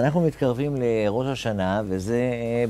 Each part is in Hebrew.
אנחנו מתקרבים לראש השנה, וזה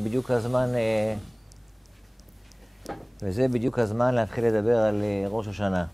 בדיוק הזמן, וזה בדיוק הזמן להתחיל לדבר על ראש השנה.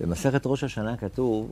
במסכת ראש השנה כתוב,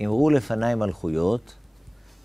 אמרו לפניי מלכויות,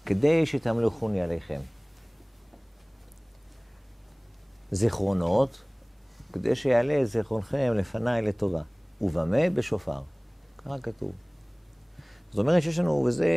כדי שתמלכוני עליכם. זיכרונות, כדי שיעלה את זיכרונכם לפניי לטובה. ובמה? בשופר. ככה כתוב. זאת אומרת שיש לנו, וזה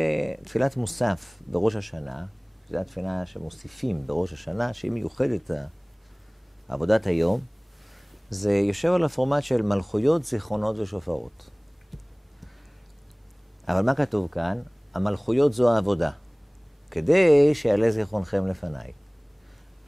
תפילת מוסף בראש השנה, זו התפילה שמוסיפים בראש השנה, שהיא מיוחדת עבודת היום, זה יושב על הפורמט של מלכויות, זיכרונות ושופרות. אבל מה כתוב כאן? המלכויות זו העבודה, כדי שיעלה זיכרונכם לפניי.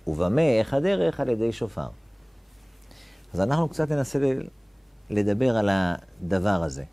ובמה, איך הדרך? על ידי שופר. אז אנחנו קצת ננסה לדבר על הדבר הזה.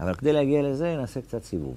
אבל כדי להגיע לזה, נעשה קצת סיבוב.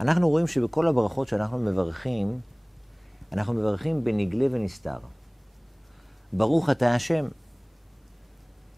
אנחנו רואים שבכל הברכות שאנחנו מברכים, אנחנו מברכים בנגלה ונסתר. ברוך אתה השם.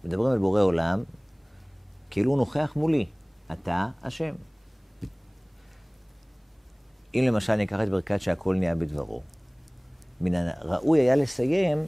מדברים על בורא עולם, כאילו הוא נוכח מולי. אתה השם. אם למשל ניקח את ברכת שהכל נהיה בדברו, מן הראוי היה לסיים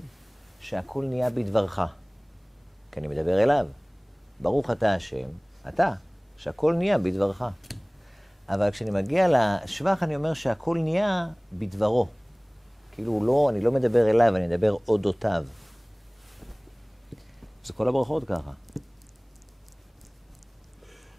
שהכל נהיה בדברך, כי אני מדבר אליו. ברוך אתה השם, אתה, שהכל נהיה בדברך. אבל כשאני מגיע לשבח, אני אומר שהכל נהיה בדברו. כאילו, לא, אני לא מדבר אליו, אני מדבר אודותיו. זה כל הברכות ככה.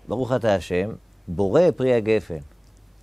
ברוך אתה השם, בורא פרי הגפן.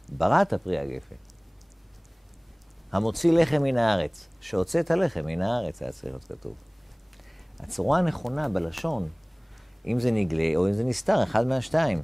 בראת פרי הגפן. המוציא לחם מן הארץ, שהוצאת לחם מן הארץ, היה צריך להיות כתוב. הצורה הנכונה בלשון, אם זה נגלה או אם זה נסתר, אחד מהשתיים.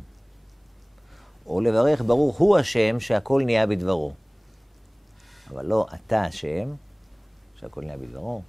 או לברך ברוך הוא השם שהכל נהיה בדברו. אבל לא אתה השם שהכל נהיה בדברו.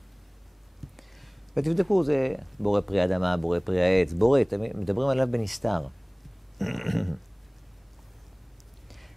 ותבדקו, זה בורא פרי אדמה, בורא פרי העץ, בורא, מדברים עליו בנסתר.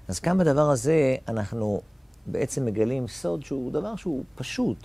אז כאן בדבר הזה אנחנו בעצם מגלים סוד שהוא דבר שהוא פשוט.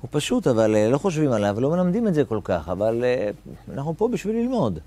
הוא פשוט, אבל uh, לא חושבים עליו, לא מלמדים את זה כל כך, אבל uh, אנחנו פה בשביל ללמוד.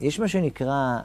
יש מה שנקרא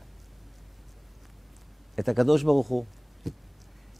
את הקדוש ברוך הוא,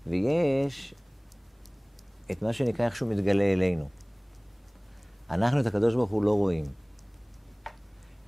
ויש את מה שנקרא איך שהוא מתגלה אלינו. אנחנו את הקדוש ברוך הוא לא רואים.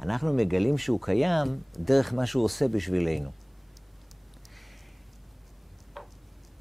אנחנו מגלים שהוא קיים דרך מה שהוא עושה בשבילנו.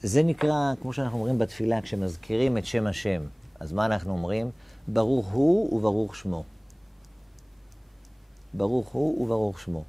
זה נקרא, כמו שאנחנו אומרים בתפילה, כשמזכירים את שם השם. אז מה אנחנו אומרים? ברוך הוא וברוך שמו. ברוך הוא וברוך שמו.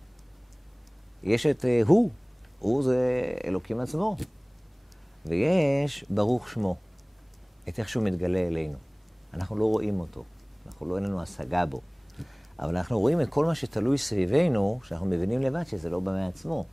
יש את uh, הוא, הוא זה אלוקים עצמו. ויש ברוך שמו, את איך שהוא מתגלה אלינו. אנחנו לא רואים אותו, אנחנו לא אין לנו השגה בו. אבל אנחנו רואים את כל מה שתלוי סביבנו, שאנחנו מבינים לבד שזה לא בא מעצמו.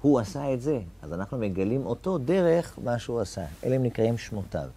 הוא עשה את זה, אז אנחנו מגלים אותו דרך מה שהוא עשה. אלה הם נקראים שמותיו.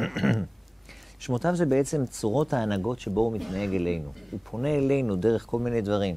שמותיו זה בעצם צורות ההנהגות שבו הוא מתנהג אלינו. הוא פונה אלינו דרך כל מיני דברים.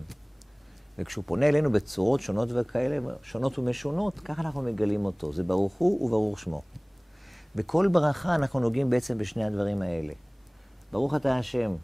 וכשהוא פונה אלינו בצורות שונות וכאלה, שונות ומשונות, ככה אנחנו מגלים אותו. זה ברוך הוא וברוך שמו. בכל ברכה אנחנו נוגעים בעצם בשני הדברים האלה. ברוך אתה השם.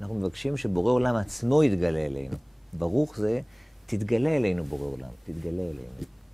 אנחנו מבקשים שבורא עולם עצמו יתגלה אלינו. ברוך זה תתגלה אלינו בורא עולם, תתגלה אלינו.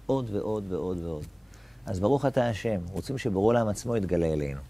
עוד ועוד ועוד ועוד. אז ברוך אתה השם, רוצים שבורא עולם עצמו יתגלה אלינו.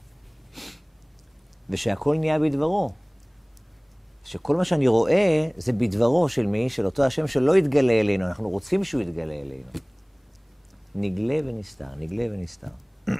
ושהכול נהיה בדברו. שכל מה שאני רואה זה בדברו של מי? של אותו השם שלא יתגלה אלינו, אנחנו רוצים שהוא יתגלה אלינו. נגלה ונסתר, נגלה ונסתר.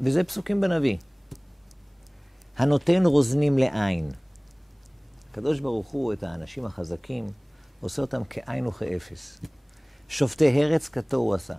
וזה פסוקים בנביא. הנותן רוזנים לעין. הקדוש ברוך הוא את האנשים החזקים עושה אותם כאין וכאפס. שופטי הרץ כתו הוא עשה.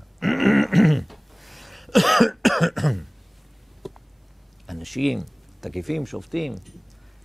אנשים, תקיפים, שופטים,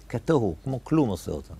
כתוהו, כמו כלום עושה אותם.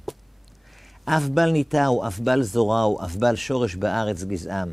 אף בל ניטעו, אף בל זורעו, אף בל שורש בארץ גזעם.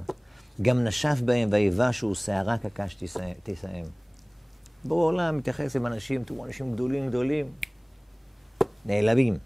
גם נשף בהם ויבשו, שערה כקש תישאם. בואו עולם מתייחס עם אנשים, תראו, אנשים גדולים גדולים, נעלבים.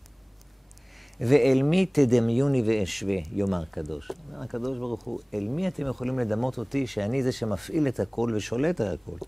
ואל מי תדמיוני ואשווה, יאמר קדוש. אומר הקדוש ברוך הוא, אל מי אתם יכולים לדמות אותי, שאני זה שמפעיל את הכל ושולט על הכל?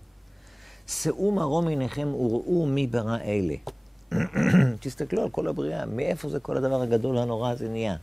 שאו מרום עיניכם וראו מי ברא אלה. תסתכלו על כל הבריאה, מאיפה זה כל הדבר הגדול הנורא הזה נהיה?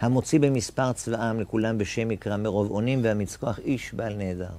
המוציא במספר צבאם לכולם בשם יקרא מרוב אונים והמצכוח איש בעל נהדר.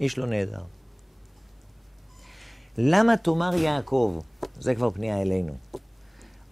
איש לא נהדר. למה תאמר יעקב, זה כבר פנייה אלינו,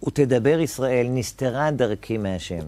ותדבר ישראל נסתרה דרכי מהשם,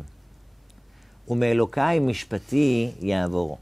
ומאלוקיי משפטי יעבור.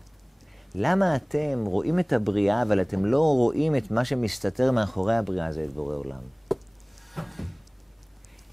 למה אתם רואים את הבריאה, אבל אתם לא רואים את מה שמסתתר מאחורי הבריאה, זה את בורא עולם?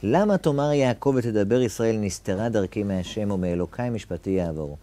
למה תאמר יעקב ותדבר ישראל נסתרה דרכי מהשם ומאלוקיי משפטי יעבור?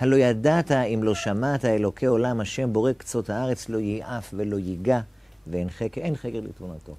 הלא ידעת אם לא שמעת אלוקי עולם השם בורא קצות הארץ לא ייעף ולא ייגע ואין חקר, אין חקר לתבונתו.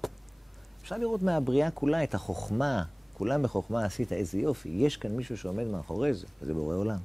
אפשר לראות מהבריאה כולה את החוכמה, כולם בחוכמה עשית, איזה יופי, יש כאן מישהו שעומד מאחורי זה, וזה בורא עולם.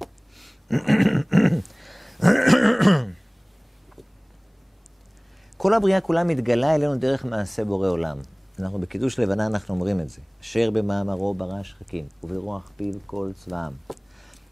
כל הבריאה כולה מתגלה אלינו דרך מעשה בורא עולם. אנחנו בקידוש לבנה אנחנו אומרים את זה. אשר במאמרו ברא שחקים, וברוח פיו כל צבאם.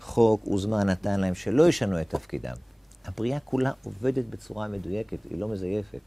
חוק וזמן נתן להם שלא ישנו את תפקידם. הבריאה כולה עובדת בצורה מדויקת, היא לא מזייפת.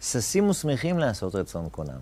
ששים ושמחים לעשות רצון קונם.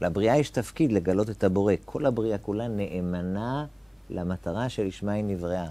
לבריאה יש תפקיד לגלות את הבורא. כל הבריאה כולה נאמנה למטרה שלשמה היא נבראה.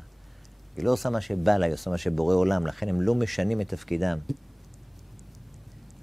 היא לא עושה מה שבא לה, היא עושה מה שבורא עולם, לכן הם לא משנים את תפקידם.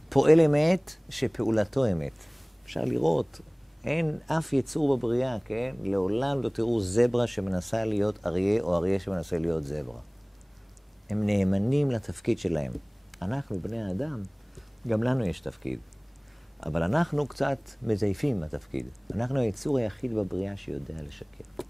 פועל אמת שפעולתו אמת. אפשר לראות, אין אף יצור בבריאה, כן? לעולם לא תראו זברה שמנסה להיות אריה או אריה שמנסה להיות זברה. הם נאמנים לתפקיד שלהם. אנחנו, בני האדם, גם לנו יש תפקיד. אבל אנחנו קצת מזייפים התפקיד. אנחנו היצור היחיד בבריאה שיודע לשקר.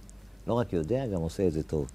לא רק יודע, גם עושה את זה טוב.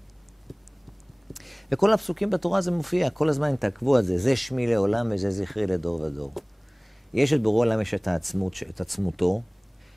וכל הפסוקים בתורה זה מופיע, כל הזמן תעקבו על זה, זה שמי לעולם וזה זכרי לדור ודור. יש את בורא עולם, יש את, העצמות, את עצמותו,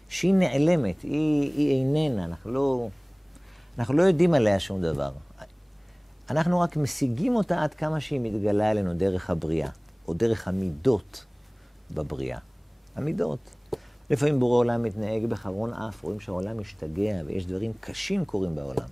שהיא נעלמת, היא, היא איננה, אנחנו לא, אנחנו לא יודעים עליה שום דבר. אנחנו רק משיגים אותה עד כמה שהיא מתגלה אלינו דרך הבריאה, או דרך המידות בבריאה. המידות. לפעמים בורא עולם מתנהג בחרון אף, רואים שהעולם משתגע ויש דברים קשים קורים בעולם.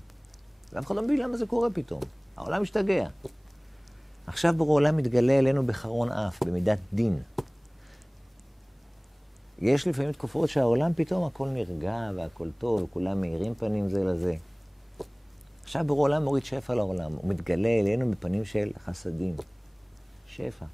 ואף אחד לא מבין למה זה קורה פתאום. העולם משתגע. עכשיו בורא עולם מתגלה אלינו בחרון אף, במידת דין. יש לפעמים תקופות שהעולם פתאום הכל נרגע והכל טוב, וכולם מאירים פנים זה לזה. עכשיו בורא עולם מוריד שפע לעולם, הוא מתגלה אלינו בפנים של חסדים. שפע.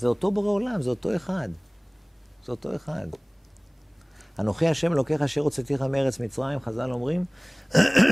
זה אותו בורא עולם, זה אותו אחד. זה אותו אחד. אנוכי השם אלוקיך אשר הוצאתיך מארץ מצרים, חז"ל אומרים,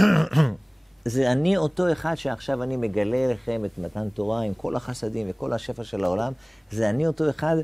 זה אני אותו אחד שעכשיו אני מגלה לכם את מתן תורה עם כל החסדים וכל השפע של העולם, זה אני אותו אחד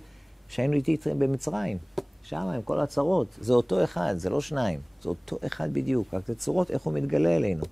שהיינו איתי במצרים, שם עם כל הצרות. זה אותו אחד, זה לא שניים, זה אותו אחד בדיוק, רק צורות איך הוא מתגלה אלינו.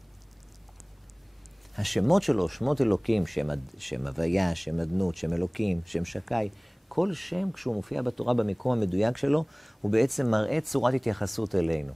השמות שלו, שמות אלוקים, שם, שם הוויה, שם אדנות, שם אלוקים, שם שקי, כל שם, כשהוא מופיע בתורה במקום המדויק שלו, הוא בעצם מראה צורת התייחסות אלינו.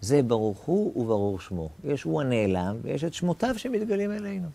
זה ברוך הוא וברור שמו. יש הוא הנעלם, ויש את שמותיו שמתגלים אלינו.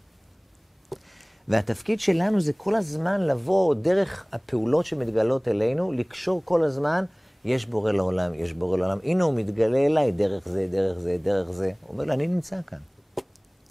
והתפקיד שלנו זה כל הזמן לבוא דרך הפעולות שמתגלות אלינו, לקשור כל הזמן, יש בורא לעולם, יש בורא לעולם. הנה הוא מתגלה אליי דרך זה, דרך זה, דרך זה. הוא אומר אני נמצא כאן.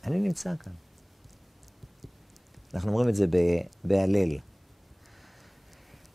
אני נמצא כאן. אנחנו אומרים את זה בהלל.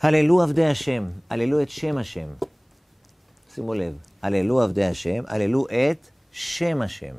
הללו עבדי השם, הללו את שם השם. שימו לב, הללו עבדי השם, הללו את שם השם.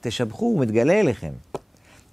תשבחו, הוא מתגלה אליכם.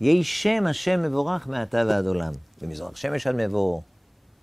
יהי שם השם מבורך מעתה ועד עולם. במזרח שמש עד מבואו.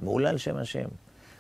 מהולל שם השם.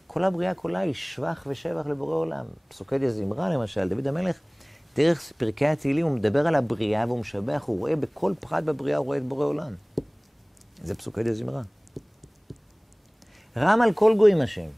כל הבריאה כולה היא שבח ושבח לבורא עולם. פסוקי דה זמרה למשל, דוד המלך, דרך פרקי התהילים הוא מדבר על הבריאה והוא משבח, הוא רואה בכל פרט בבריאה, הוא רואה את בורא עולם. זה פסוקי זמרה. רם על כל גויים השם.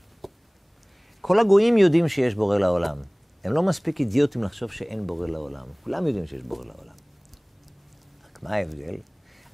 כל הגויים יודעים שיש בורא לעולם. הם לא מספיק אידיוטים לחשוב שאין בורא לעולם. כולם יודעים שיש בורא לעולם. רק מה ההבדל?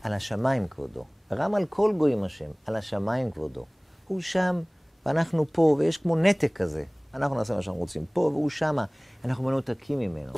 על השמיים כבודו. רם על כל גויים השם, על השמיים כבודו. הוא שם ואנחנו פה, ויש כמו נתק כזה. אנחנו נעשה מה שאנחנו רוצים פה, והוא שמה. אנחנו מנותקים ממנו.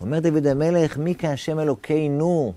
אומר דוד המלך, מי כהשם אלוקינו?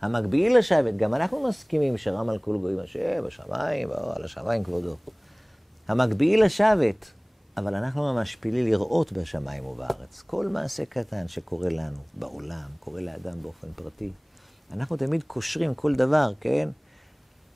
המקביל לשבת, גם אנחנו מסכימים שרם על כל גויים השם, בשמיים, על השמיים כבודו. המקביעי לשבת, אבל אנחנו המשפילי לראות בשמיים ובארץ. כל מעשה קטן שקורה לנו בעולם, קורה לאדם באופן פרטי. אנחנו תמיד קושרים כל דבר, כן?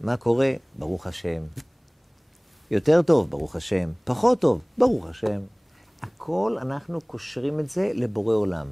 מה קורה? ברוך השם. יותר טוב, ברוך השם. פחות טוב, ברוך השם. הכל אנחנו קושרים את זה לבורא עולם.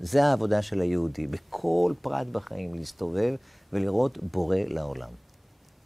זה העבודה של היהודי, בכל פרט בחיים, להסתובב ולראות בורא לעולם.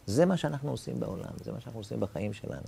זה מה שאנחנו עושים בעולם, זה מה שאנחנו עושים בחיים שלנו.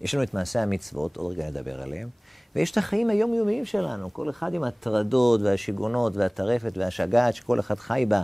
יש לנו את מעשי המצוות, עוד רגע נדבר עליהם, ויש את החיים היומיומיים שלנו, כל אחד עם הטרדות והשיגונות והטרפת והשגעת שכל אחד חי בה.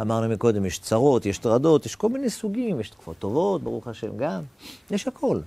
אמרנו מקודם, יש צרות, יש טרדות, יש כל מיני סוגים, יש תקופות טובות, ברוך השם גם, יש הכל.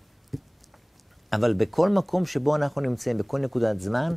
אבל בכל מקום שבו אנחנו נמצאים, בכל נקודת זמן,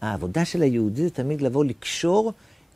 העבודה של היהודי זה תמיד לבוא לקשור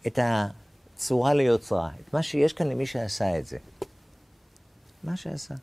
את הצורה ליוצרה, את מה שיש כאן למי שעשה את זה. מה שעשה.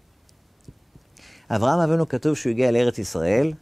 אברהם אבינו כתוב שהוא הגיע לארץ ישראל,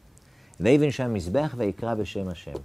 ויבן שם מזבח ויקרא בשם השם.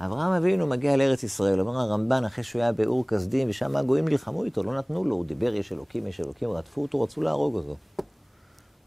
אברהם אבינו מגיע לארץ ישראל, אומר הרמב"ן, אחרי שהוא היה באור כסדים, ושם הגויים נלחמו איתו, לא נתנו לו, הוא דיבר, יש אלוקים, יש אלוקים, רדפו אותו, רצו להרוג אותו.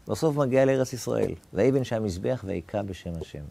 בסוף מגיע לארץ ישראל, ויבן שם מזבח ויקרא בשם השם.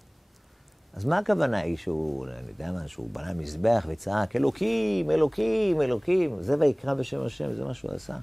אז מה הכוונה היא שהוא, אני יודע מה, שהוא בנה מזבח וצעק, אלוקים, אלוקים, אלוקים, זה ויקרא בשם השם, זה מה שהוא עשה.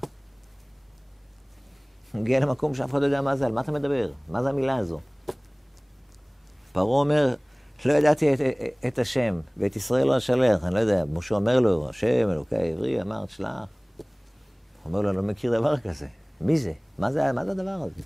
הוא הגיע למקום שאף אחד לא יודע מה זה, על מה אתה מדבר? מה זה המילה הזו? פרעה אומר, לא ידעתי את, את השם, ואת ישראל לא אשלח, אני לא יודע. משה אומר לו, השם, אלוקי העברי, אמרת, שלח. הוא אומר לו, אני לא מכיר דבר כזה. מי זה? מה זה, מה זה הדבר הזה?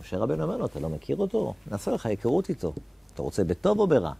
משה רבנו אומר לו, אתה לא מכיר אותו? נעשה לך היכרות איתו. אתה רוצה בטוב או ברע?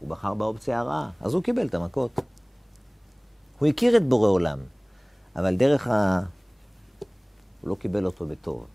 הוא בחר באופציה הרעה, אז הוא קיבל את המכות. הוא הכיר את בורא עולם, אבל דרך ה... הוא לא קיבל אותו בטוב.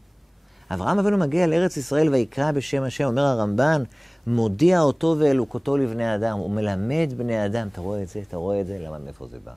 אברהם אבינו מגיע לארץ ישראל ויקרא בשם השם, אומר הרמב"ן, מודיע אותו ואלוקותו לבני אדם, הוא מלמד בני אדם, אתה רואה את זה, אתה רואה את זה, למה, מאיפה זה בא?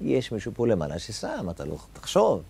יש מישהו פה למעלה ששם, אתה לא, תחשוב.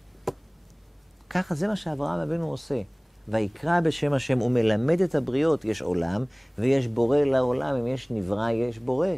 ככה זה מה שאברהם אבינו עושה. ויקרא בשם השם, הוא מלמד את הבריות, יש עולם ויש בורא לעולם, אם יש נברא, יש בורא.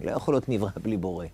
לא יכול להיות נברא בלי בורא.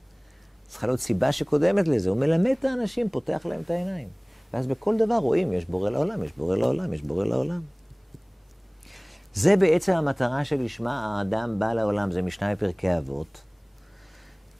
צריכה להיות סיבה שקודמת לזה, הוא מלמד את האנשים, פותח להם את העיניים. ואז בכל דבר רואים, יש בורא לעולם, יש בורא לעולם, יש בורא לעולם. זה בעצם המטרה שלשמה האדם בא לעולם, זה משנה בפרקי אבות.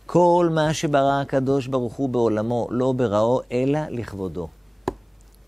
כל מה שברא הקדוש ברוך הוא בעולמו, לא בראו, אלא לכבודו.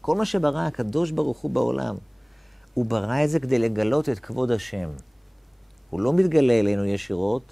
כל מה שברא הקדוש ברוך הוא בעולם, הוא ברא את זה כדי לגלות את כבוד השם. הוא לא מתגלה אלינו ישירות,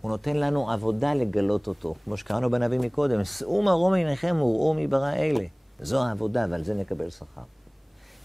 הוא נותן לנו עבודה לגלות אותו. כמו שקראנו בנביא מקודם, שאו מרום עיניכם וראו מי ברא אלה. זו העבודה, ועל זה נקבל שכר.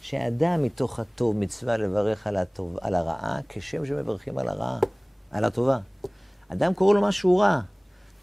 שאדם מתוך הטוב מצווה לברך על, הטוב, על הרעה, כשם שמברכים על הרעה, על הטובה. אדם קורא לו משהו רע,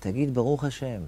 תגיד ברוך השם.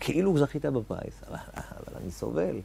כאילו זכית בפיס, אבל, אבל אני סובל.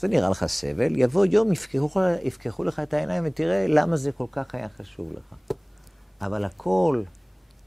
זה נראה לך סבל, יבוא יום, יפקחו, יפקחו לך את העיניים ותראה למה זה כל כך היה חשוב לך. אבל הכל,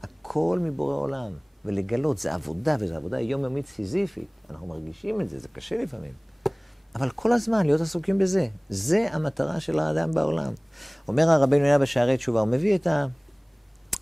הכל מבורא עולם. ולגלות, זה עבודה, וזו עבודה יומיומית סיזיפית. אנחנו מרגישים את זה, זה קשה לפעמים. אבל כל הזמן להיות עסוקים בזה. זה המטרה של האדם בעולם. אומר הרבינו יונה בשערי תשובה, הוא מביא את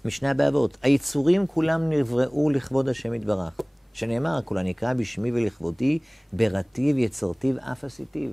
המשנה באבות. היצורים כולם נבראו לכבוד השם יתברך. שנאמר, כולה נקרא בשמי ולכבודי, ברטיב, יצרתיו, אף עשיתיו.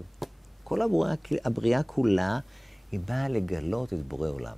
כל הבריאה, הבריאה כולה, היא באה לגלות את בורא עולם.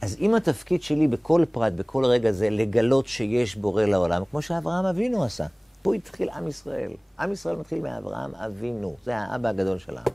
אז אם התפקיד שלי בכל פרט, בכל רגע זה לגלות שיש בורא לעולם, כמו שאברהם אבינו עשה. פה התחיל עם ישראל. עם ישראל מתחיל מאברהם אבינו, זה האבא הגדול שלנו.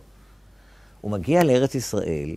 הוא מגיע לארץ ישראל,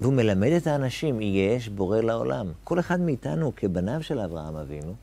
והוא מלמד את האנשים, יש בורא לעולם. כל אחד מאיתנו, כבניו של אברהם אבינו,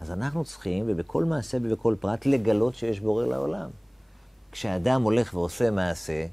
אז אנחנו צריכים, ובכל מעשה ובכל פרט, לגלות שיש בורא לעולם. כשאדם הולך ועושה מעשה,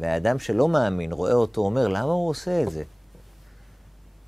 והאדם שלא מאמין רואה אותו, אומר, למה הוא עושה את זה?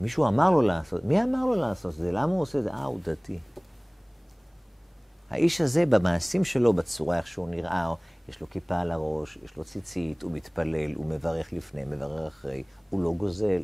מישהו אמר לו לעשות, מי אמר לו לעשות את זה? למה הוא עושה את זה? אה, הוא דתי. האיש הזה, במעשים שלו, בצורה איך שהוא נראה, יש לו כיפה על הראש, יש לו ציצית, הוא מתפלל, הוא מברך לפני, מברך אחרי, הוא לא גוזל,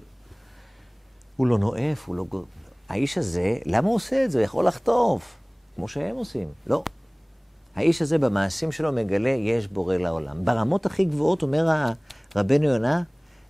הוא לא נואף, הוא לא גוזל. האיש הזה, למה הוא עושה את זה? הוא יכול לחטוף, כמו שהם עושים. לא. האיש הזה במעשים שלו מגלה, יש בורא לעולם. ברמות הכי גבוהות, אומר רבנו יונה,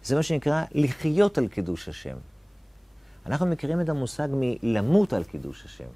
זה מה שנקרא לחיות על קידוש השם. אנחנו מכירים את המושג מלמות על קידוש השם.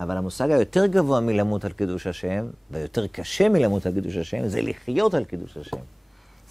אבל המושג היותר גבוה מלמות על קידוש השם, והיותר קשה מלמות על קידוש השם, זה לחיות על קידוש השם.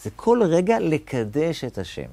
זה כל רגע לקדש את השם.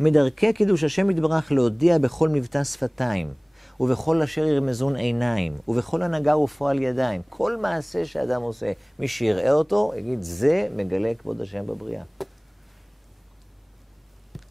מדרכי קידוש השם יתברך להודיע בכל מבטא שפתיים, ובכל אשר ירמזון עיניים, ובכל הנהגה ופועל ידיים. כל מעשה שאדם עושה, מי שיראה אותו, יגיד, זה מגלה כבוד השם בבריאה.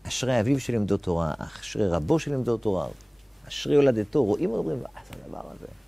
אשרי אביו שלימדו תורה, אשרי רבו שלימדו תורה, אשרי הולדתו, רואים אומרים, מה זה הדבר הזה?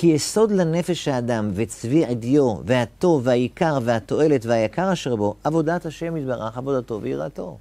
כי יסוד לנפש האדם וצבי עדיו והטוב והעיקר והתועלת והיקר אשר בו, עבודת השם יתברך, עבודתו ויראתו.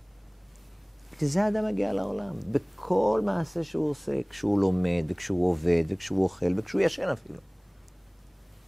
לזה האדם מגיע לעולם, בכל מעשה שהוא עושה, כשהוא לומד, וכשהוא עובד, וכשהוא אוכל, וכשהוא ישן אפילו.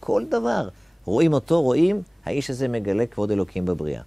כל דבר. רואים אותו, רואים, האיש הזה מגלה כבוד אלוקים בבריאה.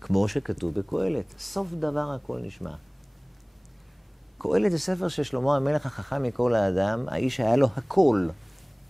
כמו שכתוב בקהלת, סוף דבר הכל נשמע. קהלת זה ספר של שלמה המלך החכם מכל האדם, האיש היה לו הכל.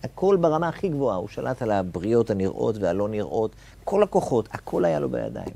הכל ברמה הכי גבוהה, הוא שלט על הבריות הנראות והלא נראות, כל הכוחות, הכל היה לו בידיים.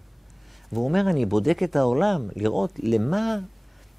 והוא אומר, אני בודק את העולם, לראות למה,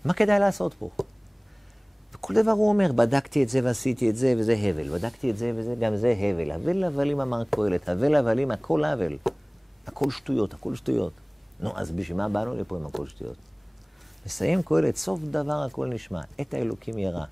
מה כדאי לעשות פה. וכל דבר הוא אומר, בדקתי את זה ועשיתי את זה וזה הבל, בדקתי את זה וזה, גם זה הבל. הבל הבלים אמר קהלת, הבל הבלים, הכל הבל. הכל שטויות, הכל שטויות. נו, אז בשביל מה באנו לפה עם הכל שטויות? מסיים קהלת, סוף דבר הכל נשמע, את האלוקים ירא,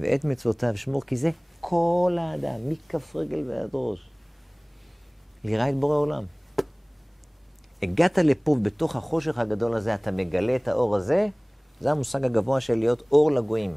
ואת מצוותיו שמור, כי זה כל האדם, מכף רגל ועד ראש. ליראה את בורא עולם. הגעת לפה, בתוך החושך הגדול הזה, אתה מגלה את האור הזה, זה המושג הגבוה של להיות אור לגויים.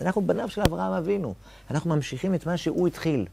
אנחנו בניו של אברהם אבינו, אנחנו ממשיכים את מה שהוא התחיל.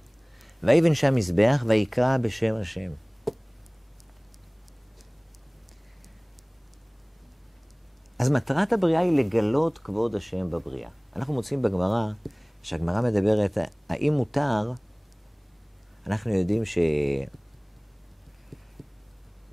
ויבן שם מזבח ויקרא בשם השם. אז מטרת הבריאה היא לגלות כבוד השם בבריאה. אנחנו מוצאים בגמרא, שהגמרא מדברת, האם מותר, אנחנו יודעים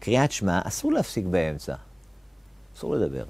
שקריאת שמע, אסור להפסיק באמצע. אסור לדבר.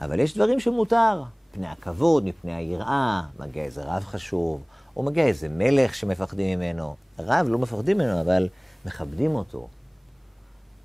אבל יש דברים שמותר, מפני הכבוד, מפני היראה, מגיע איזה רב חשוב, או מגיע איזה מלך שמפחדים ממנו. רב לא מפחדים ממנו, אבל מכבדים אותו.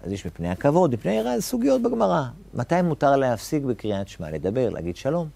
אז יש מפני הכבוד, מפני זה סוגיות בגמרא. מתי מותר להפסיק בקריאת שמע? לדבר, להגיד שלום.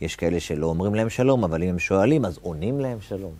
יש כאלה שלא אומרים להם שלום, אבל אם הם שואלים, אז עונים להם שלום.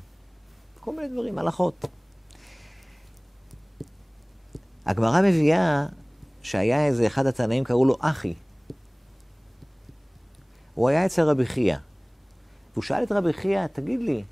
כל מיני דברים, הלכות. הגמרא מביאה שהיה איזה אחד התנאים, קראו לו אחי. הוא היה אצל רבי חייא. והוא שאל את רבי חייא, תגיד לי,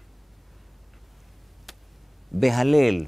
בהלל,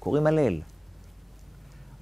קוראים הלל,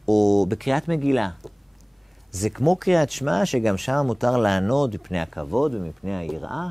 או בקריאת מגילה. זה כמו קריאת שמע, שגם שם מותר לענוד מפני הכבוד ומפני היראה?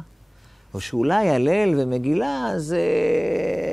או שאולי הלל ומגילה זה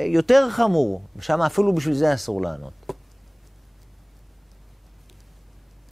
יותר חמור, שם אפילו בשביל זה אסור לענות.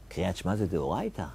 קריאת שמע זה דאורייתא,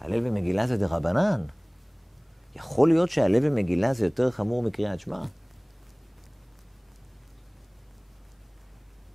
הלל ומגילה זה דרבנן. יכול להיות שהלל ומגילה זה יותר חמור מקריאת שמע?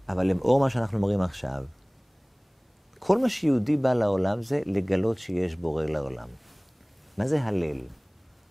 אבל לאור מה שאנחנו אומרים עכשיו, כל מה שיהודי בא לעולם זה לגלות שיש בורא לעולם. מה זה הלל?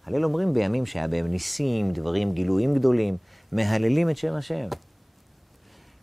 הלל אומרים בימים שהיה בהם ניסים, דברים, גילויים גדולים, מהללים את שם השם.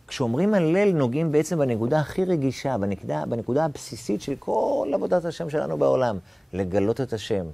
כשאומרים הלל, נוגעים בעצם בנקודה הכי רגישה, בנקודה, בנקודה הבסיסית של כל עבודת השם שלנו בעולם, לגלות את השם.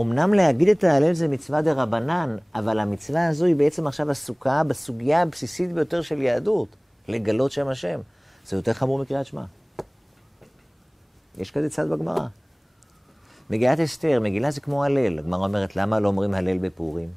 אמנם להגיד את ההלל זה מצווה דה רבנן, אבל המצווה הזו היא בעצם עכשיו עסוקה בסוגיה הבסיסית ביותר של יהדות, לגלות שם השם. זה יותר חמור מקריאת שמע. יש כזה צד בגמרא. מגילת אסתר, מגילה זה כמו הלל. הגמרא אומרת, למה לא אומרים הלל בפורים?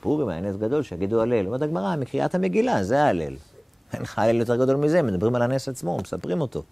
פורים היה נס גדול, שיגידו הלל. אומרת הגמרא, מקריאת המגילה, זה ההלל. אין לך הלל יותר גדול מזה, מדברים על הנס עצמו, מספרים אותו.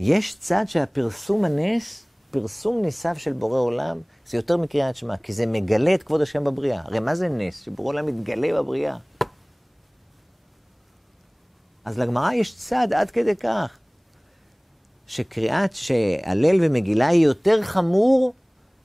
יש צד שהפרסום הנס, פרסום ניסיו של בורא עולם, זה יותר מקריאת שמע, כי זה מגלה את כבוד השם בבריאה. הרי מה זה נס? שבורא עולם מתגלה בבריאה. אז לגמרא יש צד עד כדי כך. שקריאת, שהלל ומגילה היא יותר חמור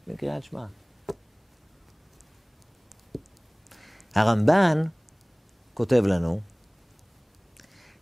מקריאת שמע. הרמב"ן כותב לנו,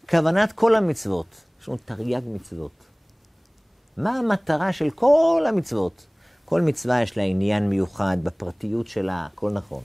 כוונת כל המצוות, יש לנו תרי"ג מצוות. מה המטרה של כל המצוות? כל מצווה יש לה עניין מיוחד בפרטיות שלה, הכל נכון.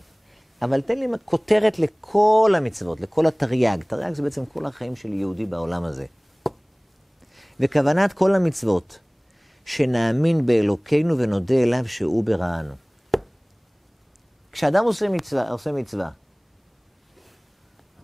אבל תן לי כותרת לכל המצוות, לכל התרי"ג. תרי"ג זה בעצם כל החיים של יהודי בעולם הזה. וכוונת כל המצוות, שנאמין באלוקינו ונודה אליו שהוא בראנו. כשאדם עושה מצווה, עושה מצווה,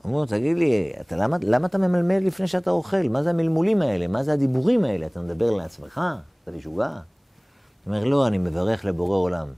אומרים לו, תגיד לי, אתה, למה, למה אתה ממלמל לפני שאתה אוכל? מה זה המלמולים האלה? מה זה הדיבורים האלה? אתה מדבר לעצמך? אתה משוגע? הוא אומר, לא, אני מברך לבורא עולם.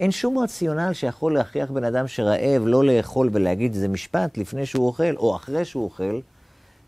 אין שום רציונל שיכול להכריח בן אדם שרעב לא לאכול ולהגיד איזה משפט לפני שהוא אוכל, או אחרי שהוא אוכל,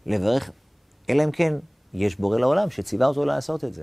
לברך, אלא אם כן יש בורא לעולם שציווה אותו לעשות את זה.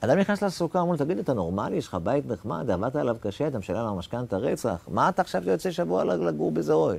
אדם נכנס לסוכה, אומר לו, תגיד, אתה נורמלי, יש לך בית נחמד, עבדת עליו קשה, אתה משלם על המשכנתה רצח, מה אתה עכשיו יוצא שבוע לגור באיזה אוהל?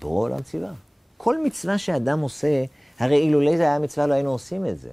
בורא עולם ציווה. כל מצווה שאדם עושה, הרי אילולא זה היה מצווה לא היינו עושים את זה.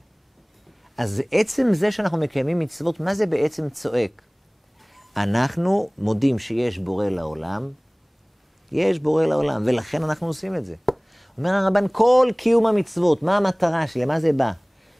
אז עצם זה שאנחנו מקיימים מצוות, מה זה בעצם צועק? אנחנו מודים שיש בורא לעולם, יש בורא לעולם, ולכן אנחנו עושים את זה. אומר הרמב"ן, כל קיום המצוות, מה המטרה שלי, למה זה בא?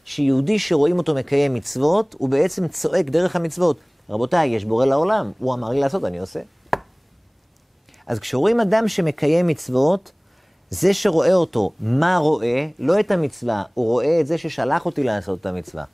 שיהודי שרואים אותו מקיים מצוות, הוא בעצם צועק דרך המצוות. רבותיי, יש בורא לעולם, הוא אמר לי לעשות, אני עושה. אז כשרואים אדם שמקיים מצוות, זה שרואה אותו, מה רואה? לא את המצווה, הוא רואה את זה ששלח אותי לעשות את המצווה.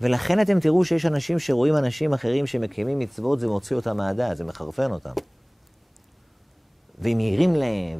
ולכן אתם תראו שיש אנשים שרואים אנשים אחרים שמקיימים מצוות, זה מוציא אותם מהדעת, זה מחרפן אותם. והם מעירים להם,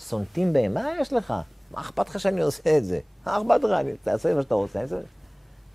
וסונטים בהם, מה יש לך? מה אכפת לך שאני עושה את זה? מה אכפת לך? תעשה מה שאתה רוצה.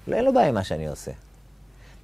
לא, אין לו בעיה עם מה שאני עושה.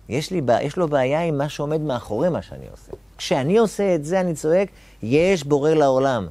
יש, לי, יש לו בעיה עם מה שעומד מאחורי מה שאני עושה. כשאני עושה את זה, אני צועק, יש בורא לעולם.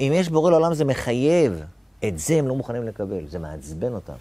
אם יש בורא לעולם זה מחייב, את זה הם לא מוכנים לקבל, זה מעצבן אותם.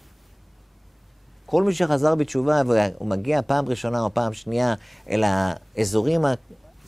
כל מי שחזר בתשובה והוא מגיע פעם ראשונה או פעם שנייה אל האזורים,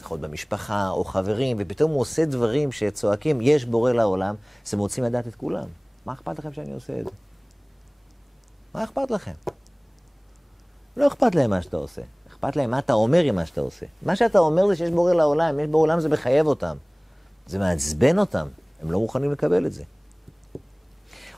יכול להיות במשפחה או חברים, ופתאום הוא עושה דברים שצועקים, יש בורא לעולם, זה מוציא לדעת את כולם. מה אכפת לכם שאני עושה את זה? מה אכפת לכם? לא אכפת להם מה שאתה עושה. אכפת להם מה אתה אומר עם מה שאתה עושה. מה שאתה אומר זה שיש בורא לעולם, יש בורא לעולם זה מחייב אותם. זה מעצבן אותם, הם לא מוכנים לקבל את זה.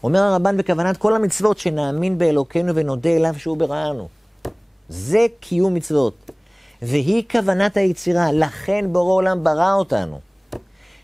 אומר הרמב"ן בכוונת כל המצוות שנאמין באלוקינו ונודה אליו שהוא בראנו. זה קיום מצוות. והיא כוונת היצירה, לכן בורא עולם ברא אותנו.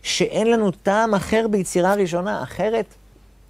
שאין לנו טעם אחר ביצירה ראשונה, אחרת,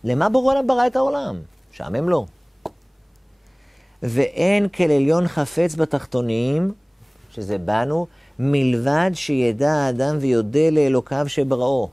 למה בורא עולם ברא את העולם? שעמם לו. ואין כל עליון חפץ בתחתונים, שזה בנו, מלבד שידע האדם ויודה לאלוקיו שבראו.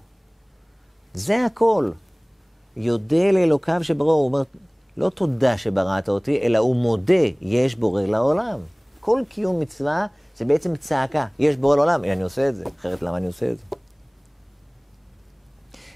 זה הכל. יודה לאלוקיו שבראו. הוא אומר, לא תודה שבראת אותי, אלא הוא מודה, יש בורא לעולם. כל קיום מצווה זה בעצם צעקה, יש בורא לעולם, אני עושה את זה, אחרת למה אני עושה את זה?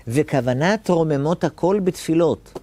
וכוונת רוממות הכל בתפילות.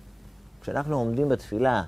כשאנחנו עומדים בתפילה,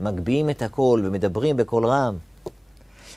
מגביהים את הקול ומדברים בקול רם.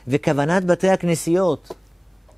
וכוונת בתי הכנסיות,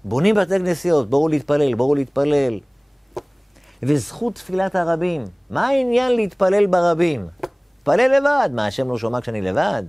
בונים בתי כנסיות, בואו להתפלל, בואו להתפלל. וזכות תפילת הרבים. מה העניין להתפלל ברבים? תפלל לבד, מה, השם לא שומע כשאני לבד?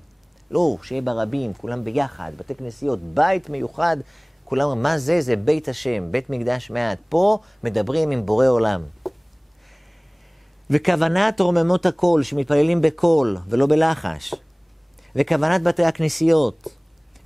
לא, שיהיה ברבים, כולם ביחד, בתי כנסיות, בית מיוחד, כולם, מה זה? זה בית השם, בית מקדש מעט. פה מדברים עם בורא עולם. וכוונת רוממות הקול, שמתפללים בקול ולא בלחש, וכוונת בתי הכנסיות,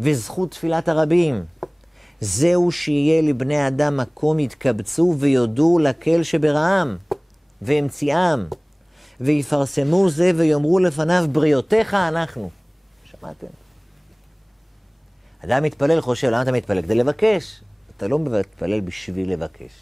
וזכות תפילת הרבים, זהו שיהיה לבני אדם מקום יתקבצו ויודו לקל שברעם, והמציאם, ויפרסמו זה ויאמרו לפניו בריאותיך אנחנו. שמעתם? אדם מתפלל, חושב, למה אתה מתפלל? כדי לבקש. אתה לא מתפלל בשביל לבקש.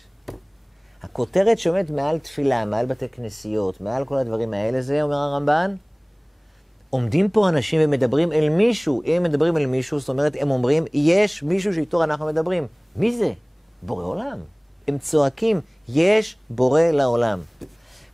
הכותרת שעומדת מעל תפילה, מעל בתי כנסיות, מעל כל הדברים האלה, זה, אומר הרמב"ן, עומדים פה אנשים ומדברים אל מישהו. אם הם מדברים אל מישהו, זאת אומרת, הם אומרים, יש מישהו שאיתו אנחנו מדברים. מי זה? בורא עולם. הם צועקים, יש בורא לעולם.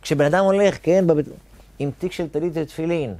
כשבן אדם הולך, כן, בבית... עם תיק של טלית ותפילין,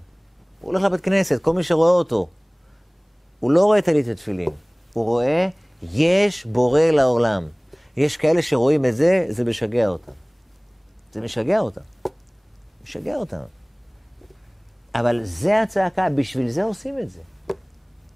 הוא הולך לבית כנסת, כל מי שרואה אותו, הוא לא רואה טלית ותפילין, הוא רואה, יש בורא לעולם. יש כאלה שרואים את זה, זה משגע אותם. זה משגע אותם. משגע אותם. אבל זה הצעקה, בשביל זה עושים את זה.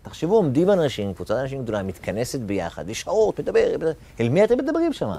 תחשבו, עומדים אנשים, קבוצת אנשים גדולה, מתכנסת ביחד, יש שעות, מדבר, מדבר, אל מי אתם מדברים שם?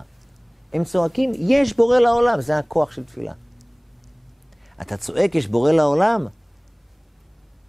הם צועקים, יש בורא לעולם, זה הכוח של תפילה. אתה צועק, יש בורא לעולם,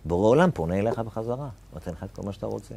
בורא עולם פונה אליך בחזרה, נותן לך את כל מה שאתה רוצה.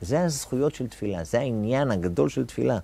זה הזכויות של תפילה, זה העניין הגדול של תפילה.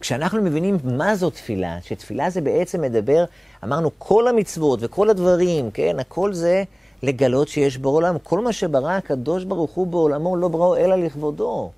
כשאנחנו מבינים מה זו תפילה, שתפילה זה בעצם מדבר, אמרנו, כל המצוות וכל הדברים, כן, הכל זה לגלות שיש בעולם. כל מה שברא הקדוש ברוך הוא בעולמו לא בראו אלא לכבודו.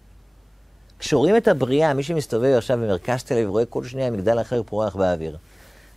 כשרואים את הבריאה, מי שמסתובב עכשיו במרכז תל אביב רואה כל שנייה מגדל אחר פורח באוויר,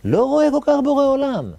לא רואה כל כך בורא עולם.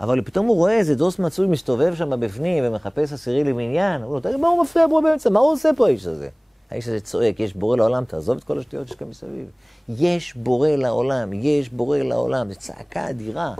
אבל פתאום הוא רואה איזה דוס מצוי מסתובב שם בפנים ומחפש עשירי למניין, הוא אומר, תגיד, מה הוא מפריע פה באמצע? מה הוא עושה פה האיש הזה? האיש הזה צועק, יש בורא לעולם, תעזוב את כל השטויות שיש כאן מסביב. יש בורא לעולם, יש בורא לעולם, זו צעקה אדירה.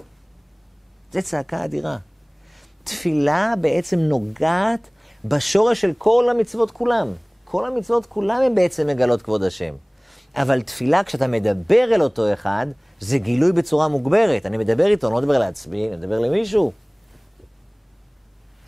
זו צעקה אדירה. תפילה בעצם נוגעת בשורש של כל המצוות כולם. כל המצוות כולם הן בעצם מגלות כבוד השם. אבל תפילה, כשאתה מדבר אל אותו אחד, זה גילוי בצורה מוגברת. אני מדבר איתו, אני לא מדבר לעצמי, אני מדבר למישהו.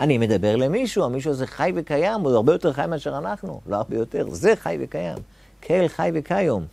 אני מדבר למישהו, המישהו הזה חי וקיים, הוא הרבה יותר חי מאשר אנחנו, לא הרבה יותר, זה חי וקיים. כאל חי וקיום.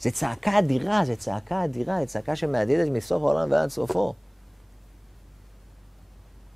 זה צעקה אדירה, זה צעקה אדירה, זה צעקה שמהדהדת מסוף העולם ועד סופו.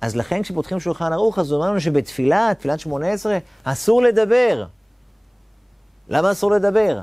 אז לכן כשפותחים שולחן ערוך, אז הוא אומר לנו שבתפילה, תפילת שמונה עשרה, אסור לדבר. למה אסור לדבר?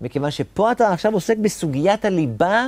מכיוון שפה אתה עכשיו עוסק בסוגיית הליבה,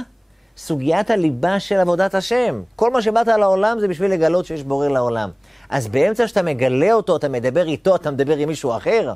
סוגיית הליבה של עבודת השם. כל מה שבאת על העולם זה בשביל לגלות שיש בורא לעולם. אז באמצע שאתה מגלה אותו, אתה מדבר איתו, אתה מדבר עם מישהו אחר,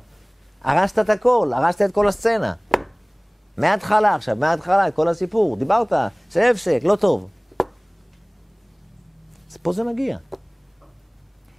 הרסת את הכל, הרסת את כל הסצנה. מההתחלה עכשיו, מההתחלה, כל הסיפור, דיברת, זה הפסק, לא טוב. אז פה זה מגיע.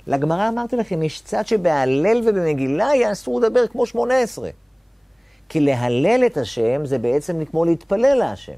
לגמרא אמרתי לכם, יש צד שבהלל ובמגילה יהיה אסור לדבר כמו שמונה עשרה. כי להלל את השם זה בעצם כמו להתפלל להשם.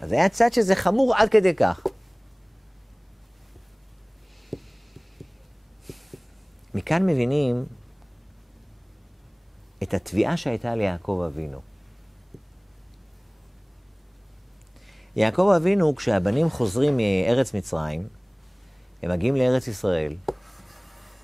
אז היה צד שזה חמור עד כדי כך. מכאן מבינים את התביעה שהייתה ליעקב אבינו. יעקב אבינו, כשהבנים חוזרים מארץ מצרים, הם מגיעים לארץ ישראל,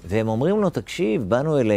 והם אומרים לו, תקשיב, באנו אל,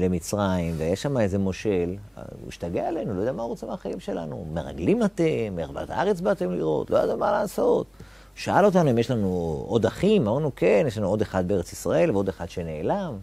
למצרים, ויש שם איזה מושל, הוא השתגע עלינו, לא יודע מה הוא רוצה מהחיים שלנו. מרגלים אתם, מערבת הארץ באתם לראות, לא יודע מה לעשות. שאל אותנו אם יש לנו עוד אחים, אמרנו, כן, יש לנו עוד אחד בארץ ישראל ועוד אחד שנעלם.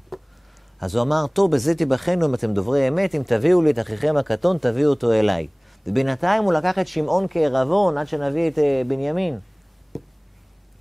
אז הוא אמר, טוב, בזה תיבחנו אם אתם דוברי אמת, אם תביאו לי את אחיכם הקטון, תביאו אותו אליי. ובינתיים הוא לקח את שמעון כערבון עד שנביא את uh, בנימין.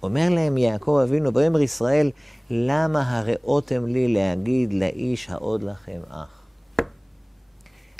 אומר להם יעקב אבינו, ויאמר ישראל, למה הראותם לי להגיד לאיש העוד לכם אח?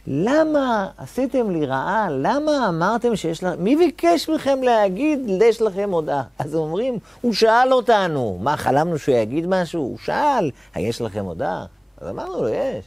למה עשיתם לי רעה? למה אמרתם שיש לכם... מי ביקש מכם להגיד יש לכם עוד אח? אז אומרים, הוא שאל אותנו. מה, חלמנו שהוא יגיד משהו? הוא שאל, היש לכם עוד אח? אז אמרנו לו, יש.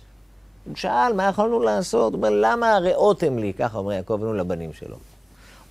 הוא שאל, מה יכולנו לעשות? הוא אומר, למה הראותם לי? ככה אומר יעקב אבינו לבנים שלו.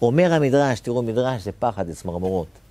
אומר המדרש, תראו מדרש, זה פחד, זה צמרמורות.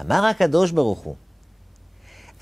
אמר הקדוש ברוך הוא,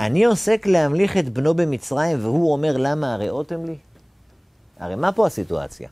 אני עוסק להמליך את בנו במצרים, והוא אומר, למה הראותם לי? הרי מה פה הסיטואציה?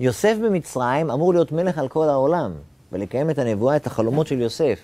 יוסף במצרים אמור להיות מלך על כל העולם, ולקיים את הנבואה, את החלומות של יוסף.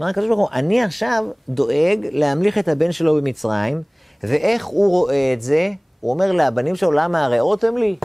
אמר הקדוש ברוך הוא, אני עכשיו דואג להמליך את הבן שלו במצרים, ואיך הוא רואה את זה? הוא אומר לבנים שלו, למה הראותם לי?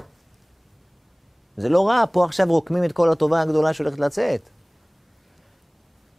זה לא רע, פה עכשיו רוקמים את כל הטובה הגדולה שהולכת לצאת.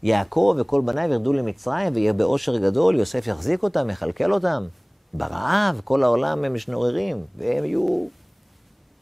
יעקב וכל בניו ירדו למצרים ויהיה באושר גדול, יוסף יחזיק אותם, יכלכל אותם. ברעב, כל העולם הם משנוררים, והם יהיו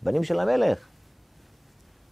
בנים של המלך.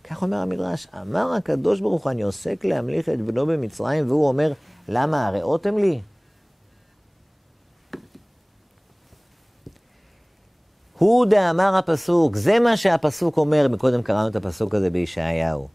כך אומר המדרש, אמר הקדוש ברוך הוא, אני עוסק להמליך את בנו במצרים, והוא אומר, למה הראותם לי? הוא דאמר הפסוק, זה מה שהפסוק אומר, מקודם קראנו את הפסוק הזה בישעיהו.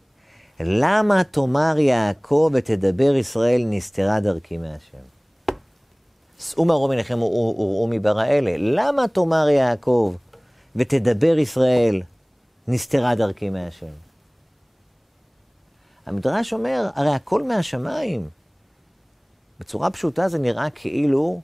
למה תאמר יעקב ותדבר ישראל נסתרה דרכי מהשם? שאו מרום עיניכם וראו מברא אלה. למה תאמר יעקב ותדבר ישראל נסתרה דרכי מהשם? המדרש אומר, הרי הכל מהשמיים. בצורה פשוטה זה נראה כאילו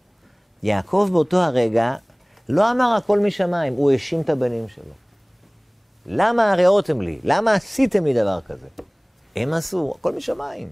יעקב באותו הרגע לא אמר הכל משמיים, הוא האשים את הבנים שלו. למה הראותם לי? למה עשיתם לי דבר כזה? הם עשו, הכל משמיים.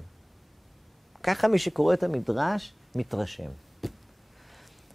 ככה מי שקורא את המדרש, מתרשם.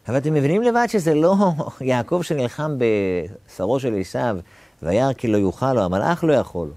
אבל אתם מבינים לבד שזה לא יעקב שנלחם בשרו של עשיו, וירא כי לא יוכל לו, המלאך לא יכול.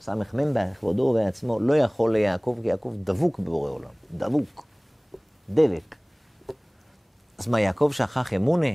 סמ"ך מ"ם בכבודו ובעצמו לא יכול ליעקב, כי יעקב דבוק בבורא עולם. דבוק. דבק. אז מה, יעקב שכח אמונה?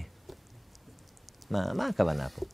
מה, מה הכוונה פה?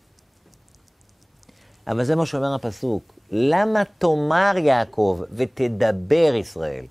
אבל זה מה שאומר הפסוק. למה תאמר יעקב ותדבר ישראל?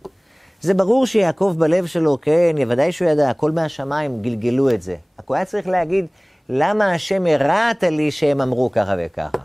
זה ברור שיעקב בלב שלו, כן, ודאי שהוא ידע, הכל מהשמיים גלגלו את זה. הוא היה צריך להגיד, למה השם הרעת לי שהם אמרו ככה וככה?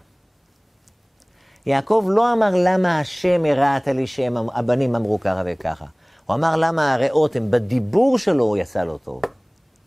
יעקב לא אמר למה השם הרעת לי שהבנים אמרו ככה וככה. הוא אמר למה הריאות הם, בדיבור שלו הוא יצא לו טוב.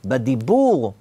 בדיבור.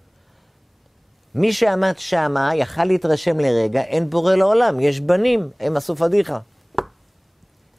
מי שעמד שמה יכל להתרשם לרגע, אין בורא לעולם, יש בנים, הם עשו פדיחה.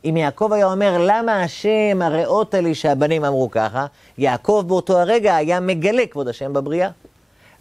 אם יעקב היה אומר, למה השם הריאות לי שהבנים אמרו ככה, יעקב באותו הרגע היה מגלה כבוד השם בבריאה.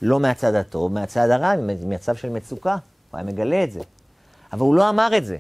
לא מהצד הטוב, מהצד הרע, מצב של מצוקה, הוא היה מגלה את זה. אבל הוא לא אמר את זה.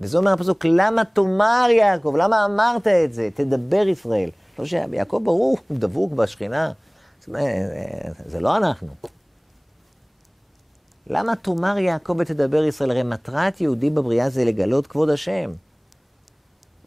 וזה אומר הפסוק, למה תאמר יעקב? למה אמרת את זה? תדבר ישראל. לא שיעקב ברור, דבוק בשכינה. זה לא אנחנו. למה תאמר יעקב ותדבר ישראל? הרי מטרת יהודי בבריאה זה לגלות כבוד השם.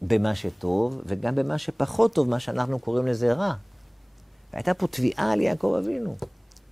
במה שטוב, וגם במה שפחות טוב, מה שאנחנו קוראים לזה רע. והייתה פה תביעה על יעקב אבינו.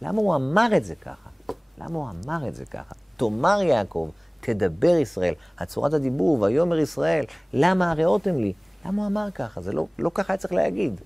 למה הוא אמר את זה ככה? למה הוא אמר את זה ככה? תאמר יעקב, תדבר ישראל, הצורת הדיבור, ויאמר ישראל, למה הריאותם לי? למה הוא אמר ככה? זה לא, לא ככה היה צריך להגיד.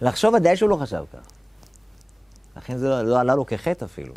לחשוב ודאי שהוא לא חשב ככה. לכן זה לא, לא עלה לו כחטא אפילו.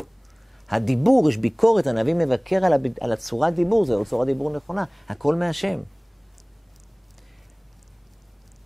הדיבור, יש ביקורת, הנביא מבקר על, הב... על הצורת דיבור, לא צורת דיבור נכונה, הכל מהשם.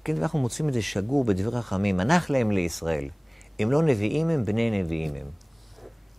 כן, ואנחנו מוצאים את זה שגור בדברי חכמים, הנח להם לישראל. אם לא נביאים הם, בני נביאים הם.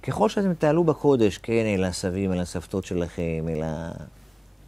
ככל שאתם תעלו בקודש, כן, אל הסבים, אל הסבתות שלכם, אל ה...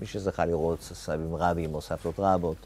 מי שזכה לראות סבים רבים או סבתות רבות.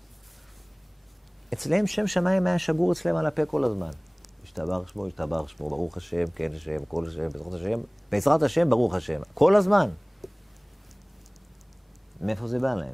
אצלם שם שמיים היה שגור אצלם על הפה כל הזמן. השתבח שמו, השתבח שמו, ברוך השם, כן השם, כל השם, בעזרת השם, בעזרת השם, ברוך השם. כל הזמן. מאיפה זה בא להם?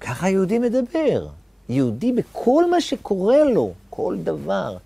ככה יהודי מדבר. יהודי בכל מה שקורה לו, כל דבר.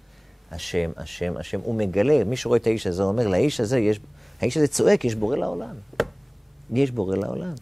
השם, השם, השם, הוא מגלה, מי שרואה את האיש הזה אומר, לאיש הזה יש, האיש הזה צועק, יש בורא לעולם. יש בורא לעולם.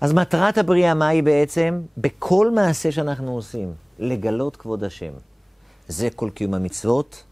אז מטרת הבריאה, מה היא בעצם? בכל מעשה שאנחנו עושים, לגלות כבוד השם. זה כל קיום המצוות.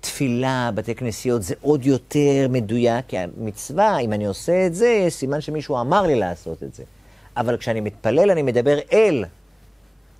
תפילה, בתי כנסיות, זה עוד יותר מדויק, כי המצווה, אם אני עושה את זה, סימן שמישהו אמר לי לעשות את זה. אבל כשאני מתפלל, אני מדבר אל.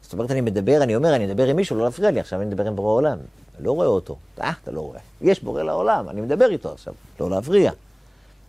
זאת אומרת, אני מדבר, אני אומר, אני מדבר עם מישהו, לא להפריע לי, עכשיו אני מדבר עם בורא עולם. לא רואה אותו. אה, אתה לא רואה. יש בורא לעולם, אני מדבר איתו עכשיו, לא להפריע.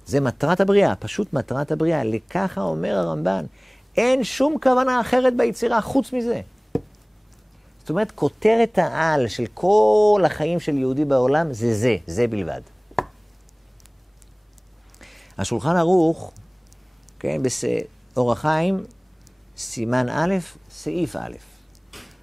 זה מטרת הבריאה, פשוט מטרת הבריאה. לככה אומר הרמב"ן. אין שום כוונה אחרת ביצירה חוץ מזה. זאת אומרת, כותרת העל של כל החיים של יהודי בעולם זה זה, זה בלבד. השולחן ערוך, כן, באור החיים, סימן א', סעיף א'.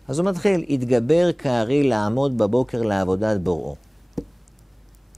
אז הוא מתחיל, התגבר כארי לעמוד בבוקר לעבודת בוראו.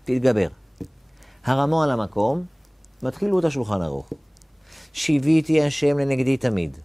תתגבר. הרמו על המקום, מתחילו את השולחן ערוך. שיוויתי השם לנגדי תמיד.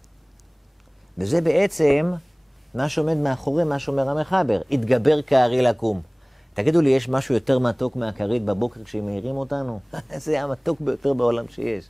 וזה בעצם מה שעומד מאחורי מה שאומר המחבר, התגבר כארי לקום. תגידו לי, יש משהו יותר מתוק מהכרית בבוקר כשהם מעירים אותנו? זה המתוק ביותר בעולם שיש.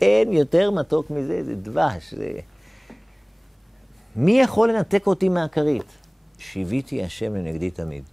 אין יותר מתוק מזה, זה דבש. זה... מי יכול לנתק אותי מהכרית? שיוויתי השם לנגדי תמיד.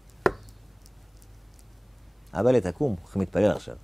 אבא לתקום, איך מתפלל עכשיו.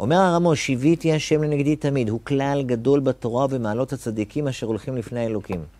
אומר הרמו, שיוויתי השם לנגדי תמיד, הוא כלל גדול בתורה ובמעלות הצדיקים אשר הולכים לפני האלוקים.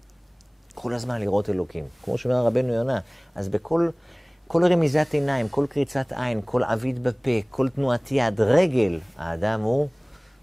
כל הזמן לראות אלוקים. כמו שאומר רבנו יונה, אז בכל כל רמיזת עיניים, כל קריצת עין, כל עביד בפה, כל תנועת יד, רגל, האדם הוא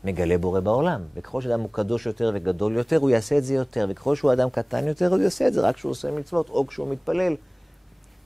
מגלה בורא בעולם. וככל שאדם הוא קדוש יותר וגדול יותר, הוא יעשה את זה יותר. וככל שהוא אדם קטן יותר, הוא יעשה את זה רק כשהוא עושה מצוות או כשהוא מתפלל,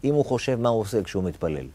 אם הוא חושב מה הוא עושה כשהוא מתפלל.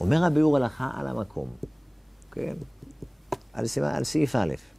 אומר הביאור הלכה על המקום, כן? על, סעיף א'.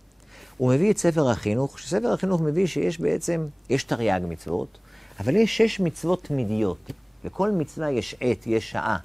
הוא מביא את ספר החינוך, שספר החינוך מביא שיש בעצם, יש תרי"ג מצוות, אבל יש שש מצוות תמידיות. לכל מצווה יש עת, יש שעה.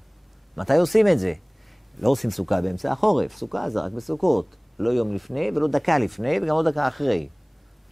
מתי עושים את זה? לא עושים סוכה באמצע החורף, סוכה זה רק בסוכות. לא יום לפני ולא דקה לפני וגם לא דקה אחרי.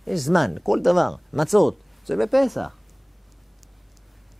יש זמן, כל דבר. מצות, זה בפסח.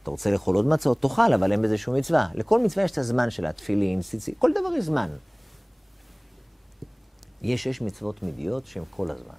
אתה רוצה לאכול עוד מצות, תאכל, אבל אין בזה שום מצווה. לכל מצווה יש את הזמן שלה, תפילין, ציצי, כל דבר יש זמן. יש שש מצוות תמידיות שהן כל הזמן.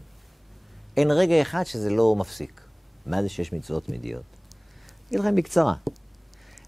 אין רגע אחד שזה לא מפסיק. מה זה שש מצוות תמידיות? אגיד לכם בקצרה.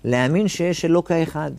להאמין שיש אלוקה אחד.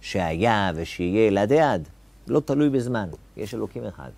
שהיה ושיהיה לעדי עד, לא תלוי בזמן, יש אלוקים אחד.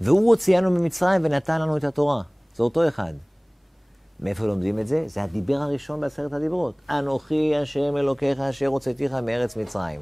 והוא הוציאנו ממצרים ונתן לנו את התורה, זה אותו אחד. מאיפה לומדים את זה? זה הדיבר הראשון בעשרת הדיברות. אנוכי השם אלוקיך אשר הוצאתיך מארץ מצרים.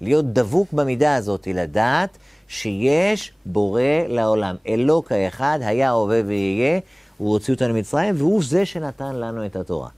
להיות דבוק במידה הזאת, לדעת שיש בורא לעולם. אלוק האחד, היה, הווה ויהיה, הוא הוציא אותנו ממצרים, והוא זה שנתן לנו את התורה.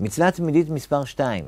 מצווה תמידית מספר 2,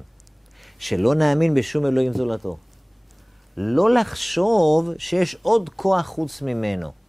שלא נאמין בשום אלוהים זולתו. לא לחשוב שיש עוד כוח חוץ ממנו.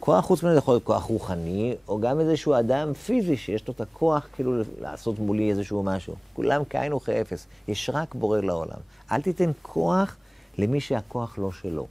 כוח חוץ ממנו יכול להיות כוח רוחני, או גם איזשהו אדם פיזי שיש לו את הכוח כאילו לעשות מולי איזשהו משהו. כולם כאין וכאפס. יש רק בורא לעולם. אל תיתן כוח למי שהכוח לא שלו.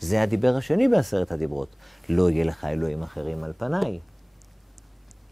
זה הדיבר השני בעשרת הדיברות. לא יהיה לך אלוהים אחרים על פניי.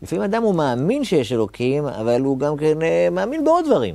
לפעמים אדם הוא מאמין שיש אלוקים, אבל הוא גם כן אה, מאמין בעוד דברים.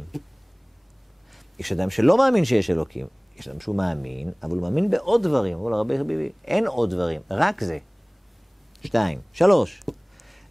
יש אדם שלא מאמין שיש אלוקים. יש אדם שהוא מאמין, אבל הוא מאמין בעוד דברים. אומר הרבה חביבי, אין עוד דברים, רק זה. שתיים. שלוש,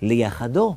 ליחדו,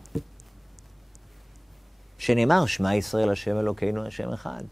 שנאמר, שמע ישראל השם אלוקינו השם אחד.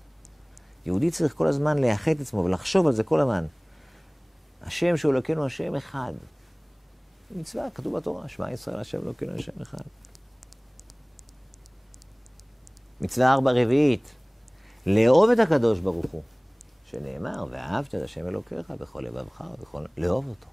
יהודי צריך כל הזמן לייחד את עצמו ולחשוב על זה כל הזמן. השם שהוא אלוקינו השם אחד. מצווה, כתוב בתורה, שמע ישראל השם אלוקינו השם אחד. מצווה ארבע רביעית, לאהוב את הקדוש ברוך הוא, שנאמר, ואהבת את השם אלוקיך בכל לבבך ובכל... לאהוב אותו.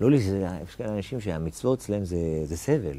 לא לי, יש כאלה אנשים שהמצוות אצלם זה, זה סבל.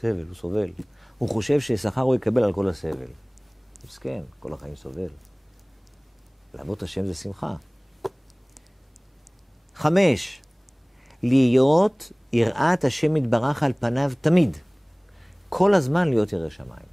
סבל, הוא סובל. הוא חושב ששכר הוא יקבל על כל הסבל. מסכן, כל החיים סובל. לעבוד את השם זה שמחה. חמש, להיות יראת השם יתברך על פניו תמיד. כל הזמן להיות ירא שמיים.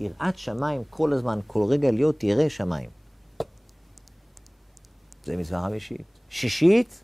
יראת שמיים כל הזמן, כל רגע להיות ירא שמיים. זה מצווה חמישית. שישית,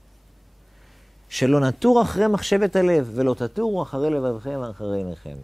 שלא נטור אחרי מחשבת הלב, ולא תטורו אחרי לבבכם ואחרי עיניכם.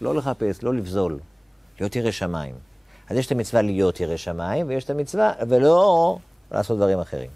לא לחפש, לא לבזול, להיות ירא שמיים. אז יש את המצווה להיות ירא שמיים, ויש את המצווה, ולא לעשות דברים אחרים.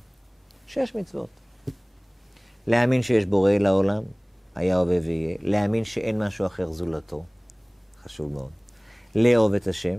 שש מצוות. להאמין שיש בורא לעולם, היה הווה ויהיה. להאמין שאין משהו אחר זולתו. חשוב מאוד. לאהוב את השם,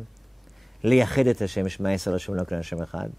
לייחד את השם, שמע ישראל השם לא כאן השם אחד,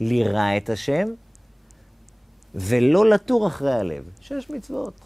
לירא את השם, ולא לטור אחרי הלב. שש מצוות.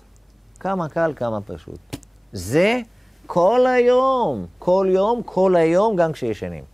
כמה קל, כמה פשוט. זה כל היום, כל יום, כל היום, גם כשישנים.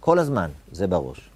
כל הזמן, זה בראש.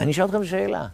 אני אשאל אתכם שאלה.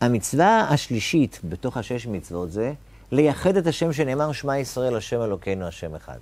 המצווה השלישית בתוך השש מצוות זה לייחד את השם שנאמר שמע ישראל, השם אלוקינו, השם אחד.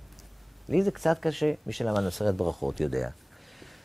לי זה קצת קשה, מי שלמד עשרת ברכות יודע,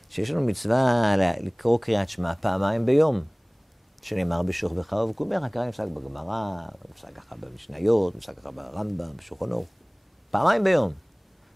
שיש לנו מצווה לקרוא קריאת שמע פעמיים ביום, שנאמר בשוכבך ובקומך, ככה נפסק בגמרא, נפסק ככה במשניות, נפסק ככה ברמב"ם, בשולחן אור. פעמיים ביום.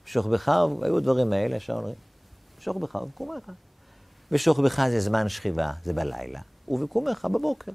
בשוכבך, היו הדברים האלה, אפשר אומרים, בשוכבך ובקומך. בשוכבך זה זמן שכיבה, זה בלילה, ובקומך בבוקר.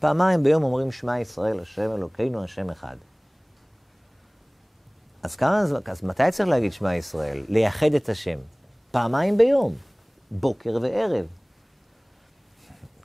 פעמיים ביום אומרים שמע ישראל, השם אלוקינו, השם אחד. אז כמה זמן, אז מתי צריך להגיד שמע ישראל? לייחד את השם. פעמיים ביום, בוקר וערב.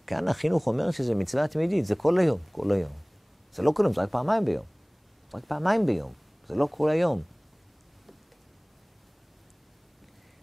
כאן החינוך אומר שזה מצווה תמידית, זה כל היום, כל היום. זה לא כל יום, זה רק פעמיים ביום. רק פעמיים ביום, זה לא כל היום.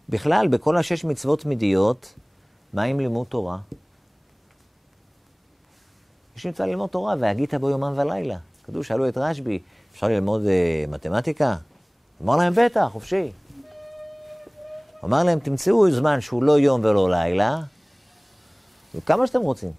בכלל, בכל השש מצוות תמידיות, מה עם לימוד תורה? יש מצווה ללמוד תורה, והגית בו יומם ולילה. כתוב, שאלו את רשב"י, אפשר ללמוד אה, מתמטיקה? אמר להם, בטח, חופשי. אמר להם, תמצאו זמן שהוא לא יום ולא לילה, וכמה שאתם רוצים.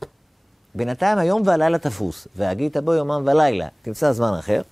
בינתיים היום והלילה תפוס, והגית בו יומם ולילה. תמצא זמן אחר,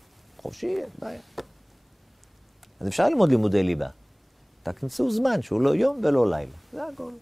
חופשי, אין בעיה. אז אפשר ללמוד לימודי ליבה. תמצאו זמן שהוא לא יום ולא לילה. זה הכל.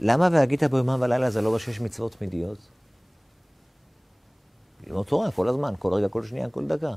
למה והגית בו יומם ולילה זה לא בשש מצוות תמידיות? ללמוד תורה כל הזמן, כל רגע, כל שנייה, כל דקה.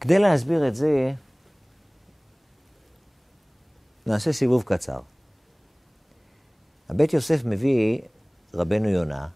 כדי להסביר את זה, נעשה סיבוב קצר. הבית יוסף מביא רבנו יונה,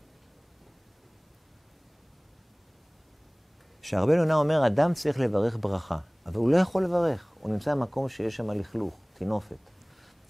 שהרבנו יונה אומר, אדם צריך לברך ברכה, אבל הוא לא יכול לברך, הוא נמצא במקום שיש שם לכלוך, טינופת.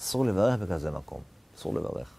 אסור לברך בכזה מקום, אסור לברך.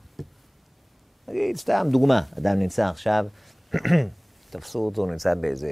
נגיד, סתם דוגמה, אדם נמצא עכשיו, תפסו אותו, נמצא באיזה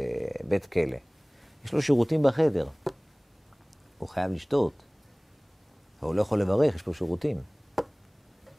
בית כלא. יש לו שירותים בחדר. הוא חייב לשתות. הוא לא יכול לברך, יש פה שירותים.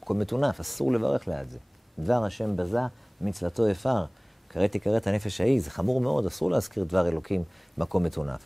הכל מטונף, אסור לברך ליד זה. דבר השם בזה, מצוותו אפר. קראתי כרת הנפש ההיא, זה חמור מאוד, אסור להזכיר דבר אלוקים במקום מטונף.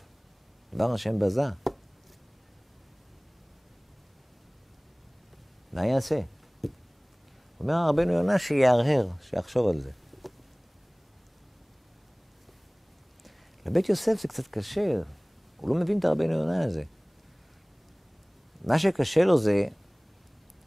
דבר השם בזה. מה יעשה? אומר רבנו יונה שיהרהר, שיחשוב על זה. לבית יוסף זה קצת קשה, הוא לא מבין את הרבנו יונה הזה. מה שקשה לו זה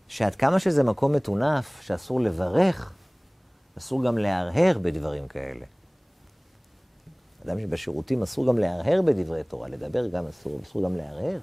שעד כמה שזה מקום מטונף, שאסור לברך, אסור גם להרהר בדברים כאלה. אדם שבשירותים אסור גם להרהר בדברי תורה, לדבר גם אסור, אסור גם להרהר.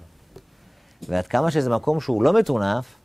ועד כמה שזה מקום שהוא לא מטונף,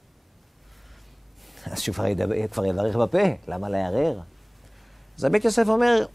אז שהוא כבר, יברך בפה, למה להרהר? אז הבית יוסף אומר,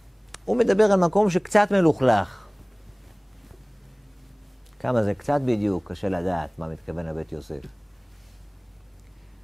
הוא מדבר על מקום שקצת מלוכלך. כמה זה קצת בדיוק, קשה לדעת מה מתכוון הבית יוסף.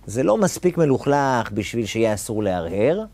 זה לא מספיק מלוכלך בשביל שיהיה אסור להרהר,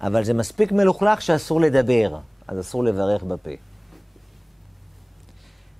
אבל זה מספיק מלוכלך שאסור לדבר, אז אסור לברך בפה.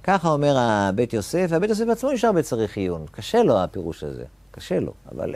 ככה אומר הבית יוסף, והבית יוסף עצמו נשאר בצריך עיון. קשה לו הפירוש הזה, קשה לו, אבל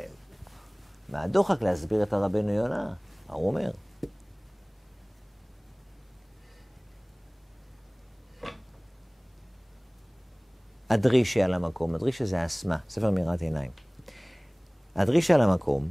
מהדוחק להסביר את הרבנו יונה, מה הוא אומר? הדרישה על המקום, הדרישה זה אסמה, ספר מירת עיניים. הדרישה על המקום,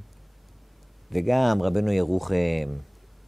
וגם רבנו ירוחם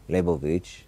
ליבוביץ',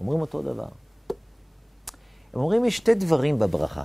אומרים אותו דבר. הם אומרים, יש שתי דברים בברכה.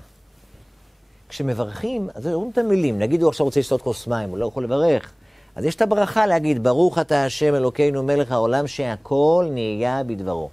כשמברכים, אז אומרים את המילים, נגיד הוא עכשיו רוצה לשתות כוס מים, הוא לא יכול לברך. אז יש את הברכה להגיד, ברוך אתה השם אלוקינו מלך העולם שהכל נהיה בדברו.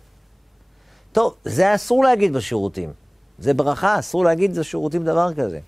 טוב, זה אסור להגיד בשירותים. זה ברכה, אסור להגיד בשירותים דבר כזה.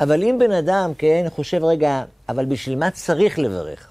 אבל אם בן אדם, כן, חושב, רגע, אבל בשביל מה צריך לברך?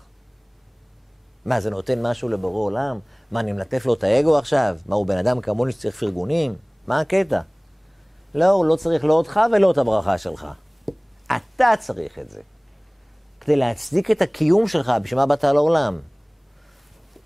מה, זה נותן משהו לבורא עולם? מה, אני מלטף לו את האגו עכשיו? מה, הוא בן אדם כמוני שצריך פרגונים? מה הקטע? לא, הוא לא צריך לא אותך ולא את הברכה שלך. אתה צריך את זה. כדי להצדיק את הקיום שלך, בשביל מה באת לעולם?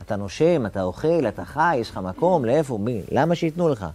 אתה נושם, אתה אוכל, אתה חי, יש לך מקום, לאיפה, מי? למה שייתנו לך?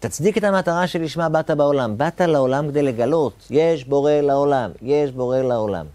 תצדיק את המטרה שלשמה באת בעולם. באת לעולם כדי לגלות, יש בורא לעולם, יש בורא לעולם.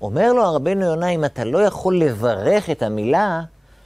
אומר לו הרבנו יונה, אם אתה לא יכול לברך את המילה,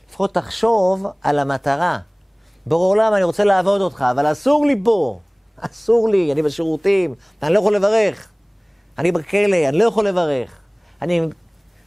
לפחות תחשוב על המטרה. בורא עולם, אני רוצה לעבוד אותך, אבל אסור לי פה. אסור לי, אני בשירותים, אני לא יכול לברך. אני בכלא, אני לא יכול לברך. אני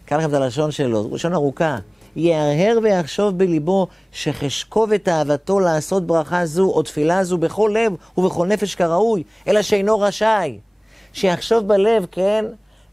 אקרא לכם את הלשון שלו, לשון ארוכה. יהרהר ויחשוב בליבו שחשקו ותאוותו לעשות ברכה זו או תפילה זו בכל לב ובכל נפש כראוי, אלא שאינו רשאי. שיחשוב בלב, כן,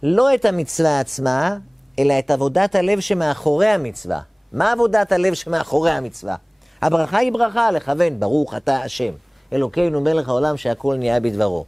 לא את המצווה עצמה, אלא את עבודת הלב שמאחורי המצווה. מה עבודת הלב שמאחורי המצווה? הברכה היא ברכה לכוון, ברוך אתה השם, אלוקינו מלך העולם שהכל נהיה בדברו.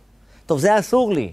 טוב, זה אסור לי.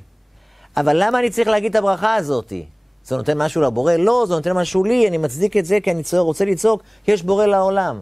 אבל למה אני צריך להגיד את הברכה הזאתי? זה נותן משהו לבורא? לא, זה נותן משהו לי, אני מצדיק את זה כי אני רוצה לצעוק, יש בורא לעולם.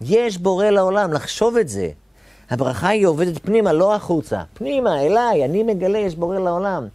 יש בורא לעולם, לחשוב את זה. הברכה היא עובדת פנימה, לא החוצה. פנימה, אליי, אני מגלה, יש בורא לעולם.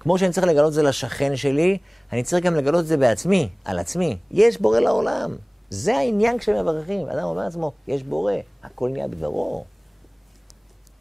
כמו שאני צריך לגלות את זה לשכן שלי, אני צריך גם לגלות את זה בעצמי, על עצמי. יש בורא לעולם. זה העניין כשמברכים. אדם אומר לעצמו, יש בורא, הכל נהיה בדברו.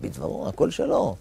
בדברו, הכל שלו.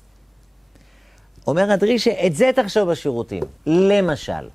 אומר הדרישה, את זה תחשוב בשירותים. למשל,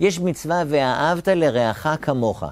יש מצווה ואהבת לרעך כמוך.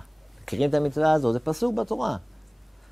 מכירים את המצווה הזו? זה פסוק בתורה.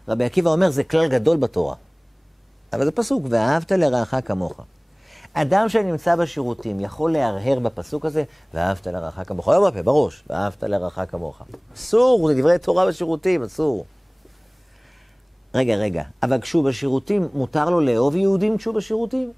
רבי עקיבא אומר, זה כלל גדול בתורה. אבל זה פסוק, ואהבת לרעך כמוך. אדם שנמצא בשירותים יכול להרהר בפסוק הזה, ואהבת לרעך כמוך. לא בפה, בראש, ואהבת לרעך כמוך. אסור, זה דברי תורה בשירותים, אסור. רגע, רגע, אבל כשהוא בשירותים, מותר לו לאהוב יהודים כשהוא בשירותים?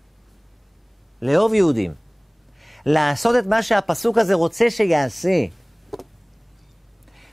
לאהוב יהודים. לעשות את מה שהפסוק הזה רוצה שיעשה.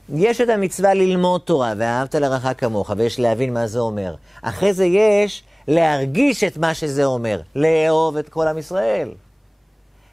יש את המצווה ללמוד תורה, ואהבת לרעך כמוך, ויש להבין מה זה אומר. אחרי זה יש להרגיש את מה שזה אומר, לאהוב את כל עם ישראל.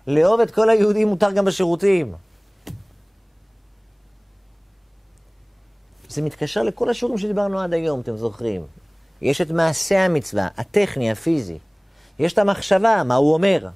לאהוב את כל היהודים מותר גם בשירותים. זה מתקשר לכל השיעורים שדיברנו עד היום, אתם זוכרים. יש את מעשה המצווה, הטכני, הפיזי. יש את המחשבה, מה הוא אומר.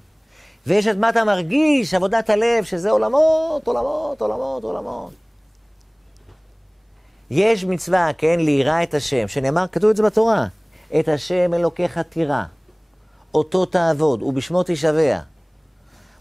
ויש את מה אתה מרגיש, עבודת הלב, שזה עולמות, עולמות, עולמות, עולמות. יש מצווה, כן, ליראה את השם, שנאמר, כתוב את זה בתורה. את השם אלוקיך תירא, אותו תעבוד, ובשמו תשבע.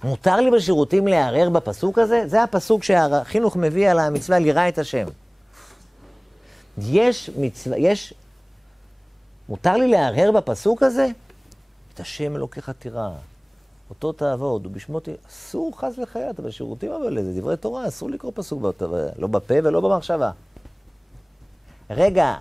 מותר לי בשירותים לערער בפסוק הזה? זה הפסוק שהחינוך מביא על המצווה לירא את השם. יש מצווה, יש... מותר לי להרהר בפסוק הזה? את השם אלוקיך תירא, אותו תעבוד, ובשמו ת... אסור חס וחלילה, אתה בשירותים אבל זה דברי תורה, אסור לקרוא פסוק, לא בפה ולא במחשבה. רגע,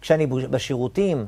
כשאני בשירותים,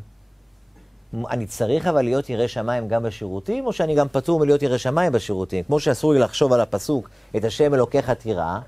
אני צריך אבל להיות ירא שמיים גם בשירותים, או שאני גם פטור מלהיות ירא שמיים בשירותים? כמו שאסור לי לחשוב על הפסוק, את השם אלוקיך תירא,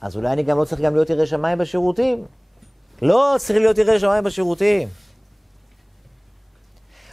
אז אולי אני גם לא צריך גם להיות ירא שמיים בשירותים. לא צריך להיות ירא שמיים בשירותים.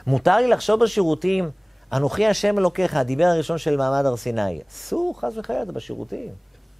מותר לי לחשוב בשירותים, אנוכי השם אלוקיך, הדיבר הראשון של מעמד הר סיני. אסור, חס וחלילה, בשירותים.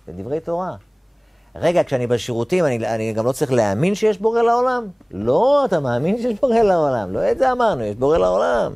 זה דברי תורה. רגע, כשאני בשירותים, אני, אני גם לא צריך להאמין שיש בורא לעולם? לא, אתה מאמין שיש בורא לעולם. לא את זה אמרנו, יש בורא לעולם.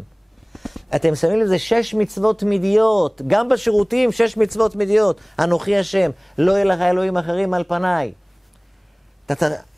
אתם שמים לזה שש מצוות תמידיות, גם בשירותים שש מצוות תמידיות. אנוכי השם, לא יהיה לך אלוהים אחרים על פניי.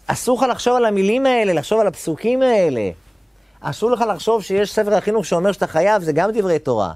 אסור לך לחשוב על המילים האלה, לחשוב על הפסוקים האלה. אסור לך לחשוב שיש ספר החינוך שאומר שאתה חייב, זה גם דברי תורה.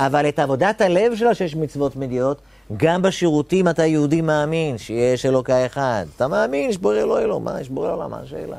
אבל את עבודת הלב של השש מצוות תמידיות, גם בשירותים אתה יהודי מאמין שיש אלוקה אחד. אתה מאמין, יש בורא אלוהי אלוה, מה, יש בורא לעולם, מה השאלה?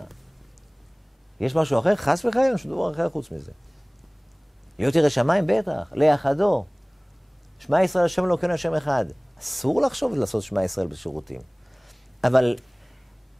יש משהו אחר? חס וחלילה, יש דבר אחר חוץ מזה. להיות ירא שמיים? בטח, ליחדו. שמע ישראל השם אלוקינו השם אחד. אסור לחשוב לעשות שמע ישראל בשירותים. אבל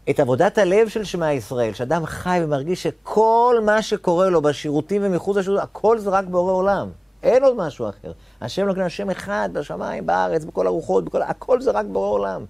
את עבודת הלב של שמע ישראל, שאדם חי ומרגיש שכל מה שקורה לו בשירותים ומחוץ לשירותים, הכל זה רק בורא עולם. אין עוד משהו אחר. השם אלוקינו השם אחד, בשמיים, בארץ, בכל הרוחות, בכל... הכל זה רק בורא עולם.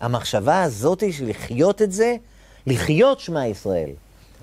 המחשבה הזאת של לחיות את זה, לחיות שמע ישראל.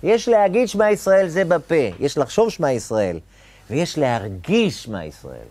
יש להגיד שמע ישראל זה בפה, יש לחשוב שמע ישראל, ויש להרגיש שמע ישראל.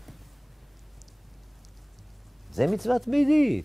זה מצווה תמידית.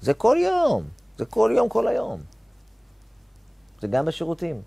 זה כל יום. זה כל יום, כל היום. זה גם בשירותים.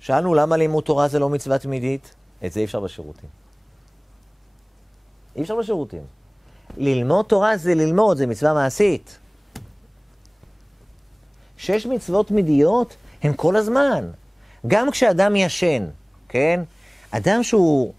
שאלנו למה לימוד תורה זה לא מצווה תמידית? את זה אי אפשר בשירותים. אי אפשר בשירותים. ללמוד תורה זה ללמוד, זה מצווה מעשית. שש מצוות תמידיות הן כל הזמן. גם כשאדם ישן, כן? אדם שהוא...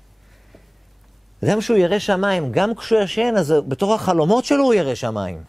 אדם שהוא ירא שמיים, גם כשהוא ישן, אז בתוך החלומות שלו הוא ירא שמיים.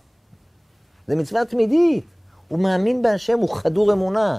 זה מצווה תמידית. הוא מאמין בהשם, הוא חדור אמונה.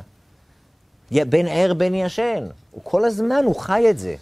בין ער בין ישן. הוא כל הזמן, הוא חי את זה.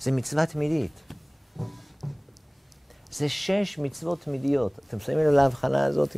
זה מצווה תמידית. זה שש מצוות תמידיות. אתם שמים לב להבחנה הזאת?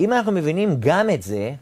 אם אנחנו מבינים גם את זה,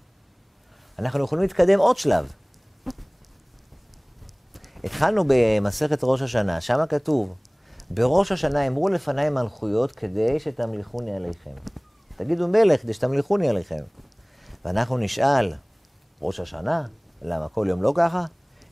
אנחנו יכולים להתקדם עוד שלב. התחלנו במסכת ראש השנה, שם כתוב, בראש השנה אמרו לפניי מלכויות כדי שתמליכוני עליכם. תגידו מלך כדי שתמליכוני עליכם. ואנחנו נשאל, ראש השנה, למה כל יום לא ככה?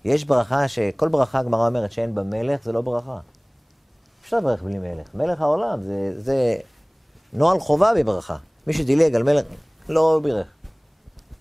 יש ברכה שכל ברכה הגמרא אומרת שאין בה מלך, זה לא ברכה. אפשר לברך בלי מלך. מלך העולם זה, זה נוהל חובה בברכה. מי שדילג על מלך, לא בירך.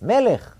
מלך.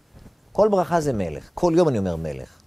כל ברכה זה מלך. כל יום אני אומר מלך.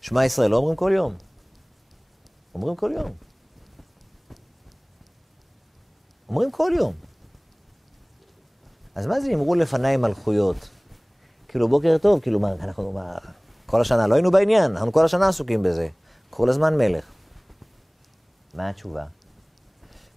שמע ישראל לא אומרים כל יום. אומרים כל יום. אומרים כל יום. אז מה זה אמרו לפניי מלכויות? כאילו, בוקר טוב, כאילו, מה, אנחנו, מה, כל השנה לא היינו בעניין, אנחנו כל השנה עסוקים בזה. כל הזמן מלך. מה התשובה?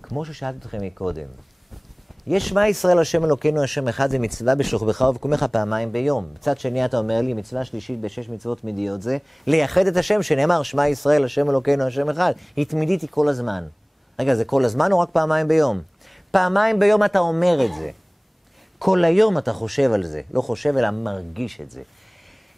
כמו ששאלתי אתכם מקודם, יש שמע ישראל השם אלוקינו השם אחד זה מצווה בשוכבך ובקומך פעמיים ביום. מצד שני אתה אומר לי, מצווה שלישית בשש מצוות תמידיות זה לייחד את השם שנאמר שמע ישראל השם אלוקינו השם אחד. היא תמידית היא כל הזמן. רגע, זה כל הזמן או רק פעמיים ביום? פעמיים ביום אתה אומר את זה. כל היום אתה חושב על זה. לא חושב, אלא מרגיש את זה.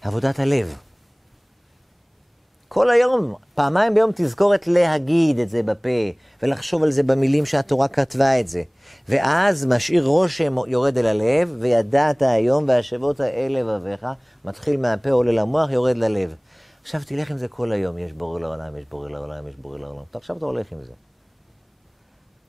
עבודת הלב. כל היום, פעמיים ביום תזכורת להגיד את זה בפה, ולחשוב על זה במילים שהתורה כתבה את זה. ואז משאיר רושם יורד אל הלב, וידעת היום והשבות האל לבביך, מתחיל מהפה, עולה למוח, יורד ללב. עכשיו תלך עם זה כל היום, יש בורא לעולם, יש בורא לעולם, יש בורא לעולם. עכשיו אתה הולך עם זה.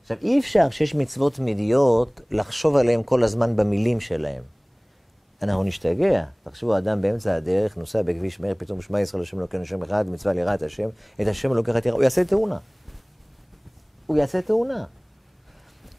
עכשיו, אי אפשר שיש מצוות תמידיות לחשוב עליהן כל הזמן במילים שלהן. אנחנו נשתגע. תחשבו, אדם באמצע הדרך נוסע בכביש מהר, פתאום שמע ישראל השם אלוקינו השם אחד, מצווה ליראת השם, את השם אלוקיך תראה, הוא יעשה תאונה. הוא יעשה תאונה.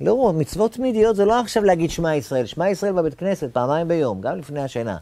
לא, מצוות תמידיות זה לא עכשיו להגיד שמע ישראל. שמע ישראל בבית כנסת פעמיים ביום, גם לפני השינה.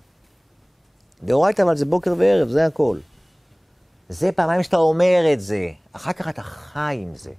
דאורייתא אבל זה בוקר וערב, זה הכל. זה פעמיים שאתה אומר את זה, אחר כך אתה חי עם זה,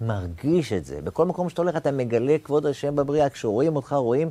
מרגיש את זה. בכל מקום שאתה הולך אתה מגלה כבוד השם בבריאה, כשרואים אותך רואים,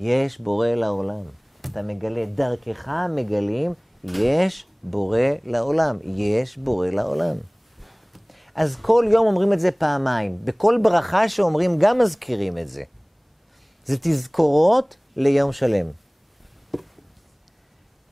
יש בורא לעולם. אתה מגלה, דרכך מגלים, יש בורא לעולם. יש בורא לעולם. אז כל יום אומרים את זה פעמיים. בכל ברכה שאומרים גם מזכירים את זה. זה תזכורות ליום שלם.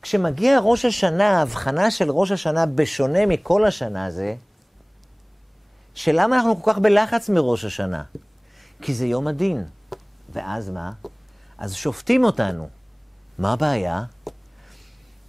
כשמגיע ראש השנה, ההבחנה של ראש השנה בשונה מכל השנה זה, שלמה אנחנו כל כך בלחץ מראש השנה? כי זה יום הדין. ואז מה? אז שופטים אותנו. מה הבעיה?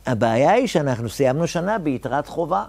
הבעיה היא שאנחנו סיימנו שנה ביתרת חובה.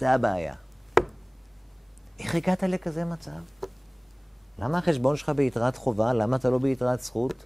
זה הבעיה. איך הגעת לכזה מצב? למה החשבון שלך ביתרת חובה? למה אתה לא ביתרת זכות?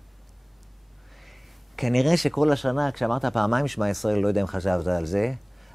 כנראה שכל השנה, כשאמרת פעמיים שמע ישראל, לא יודע אם חשבת על זה,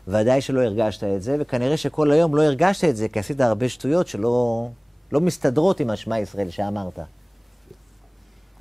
ודאי שלא הרגשת את זה, וכנראה שכל היום לא הרגשת את זה, כי עשית הרבה שטויות שלא לא מסתדרות עם השמע ישראל שאמרת.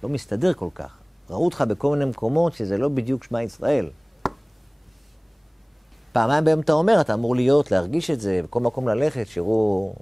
לא מסתדר כל כך. ראו אותך בכל מיני מקומות שזה לא בדיוק שמע ישראל. פעמיים ביום אתה אומר, אתה אמור להיות, להרגיש את זה, בכל מקום ללכת, שיראו...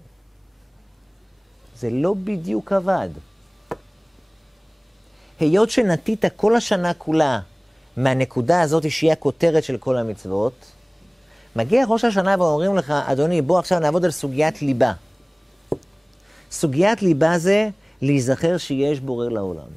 זה לא בדיוק עבד. היות שנטית כל השנה כולה מהנקודה הזאת שהיא הכותרת של כל המצוות, מגיע ראש השנה ואומרים לך, אדוני, בוא עכשיו נעבוד על סוגיית ליבה. סוגיית ליבה זה להיזכר שיש בורא לעולם.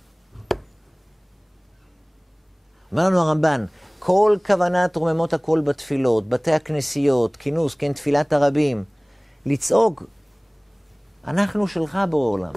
אומר לנו הרמב"ן, כל כוונת רוממות הקול בתפילות, בתי הכנסיות, כינוס, כן, תפילת הרבים, לצעוק, אנחנו שלך בורא עולם,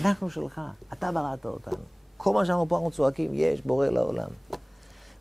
אנחנו שלך, אתה בראת אותנו. כל מה שאנחנו פה אנחנו צועקים, יש בורא לעולם.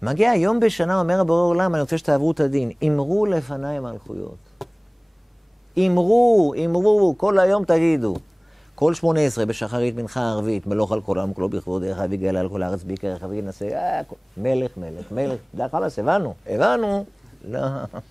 מגיע יום בשנה, אומר הבורא עולם, אני רוצה שתעברו את הדין. אמרו לפניי מלכויות. אמרו, אמרו, כל היום תגידו. כל שמונה עשרה בשחרית מנחה ערבית, מלוך על כל העם כולו בכבודך, ויגאל על כל הארץ בעיקרך, וינשא, אה, מלך, מלך, מלך. די חלאס, הבנו, הבנו. לא,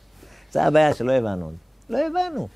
זה הבעיה שלא הבנו. לא הבנו.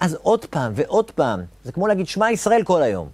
אז עוד פעם ועוד פעם, זה כמו להגיד שמע ישראל כל היום.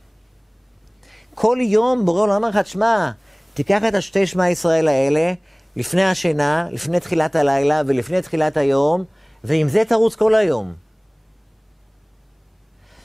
כל יום בורא עולם אומר לך, שמע, תיקח את השתי שמע ישראל האלה, לפני השינה, לפני תחילת הלילה ולפני תחילת היום, ועם זה תרוץ כל היום.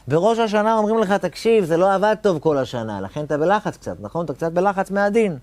בראש השנה אומרים לך, תקשיב, זה לא עבד טוב כל השנה, לכן אתה בלחץ קצת, נכון? אתה קצת בלחץ מהדין.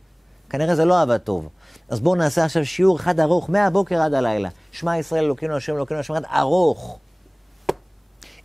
כנראה זה לא עבד טוב. אז בואו נעשה עכשיו שיעור אחד ארוך, מהבוקר עד הלילה. שמע ישראל, אלוקינו השם, אלוקינו השם, אחד ארוך.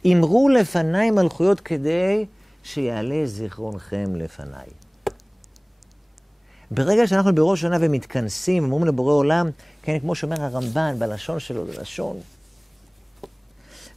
אמרו לפניי מלכויות כדי שיעלה זיכרונכם לפניי. ברגע שאנחנו בראש שנה ומתכנסים, אומרים לבורא עולם, כן, כמו שאומר הרמב"ן בלשון שלו, זה לשון.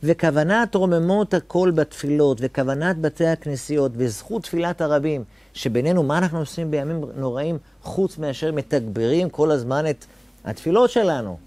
וכוונת רוממות הקול בתפילות, וכוונת בתי הכנסיות, וזכות תפילת הרבים, שבינינו, מה אנחנו עושים בימים נוראים, חוץ מאשר מתגברים כל הזמן את התפילות שלנו?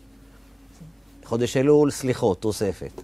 חודש אלול, סליחות, תוספת.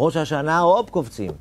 ראש השנה, הופ, קופצים.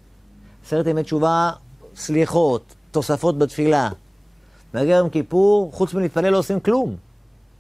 עשרת ימי תשובה, סליחות, תוספות בתפילה. מגיע יום כיפור, חוץ מלהתפלל לא עושים כלום.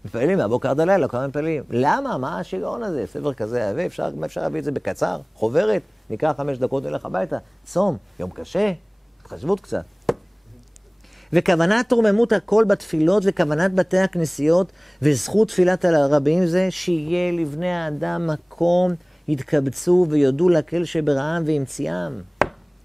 מתפללים מהבוקר עד הלילה, כמה מתפללים. למה? מה השיגעון הזה? ספר כזה עבה, אפשר, אפשר להביא את זה בקצר? חוברת, ניקח חמש דקות, נלך הביתה. צום, יום קשה, התחשבות קצת. וכוונת רוממות הכל בתפילות וכוונת בתי הכנסיות וזכות תפילת הרבים זה שיהיה לבני האדם מקום, יתקבצו ויודו לקל שברעם וימציאם.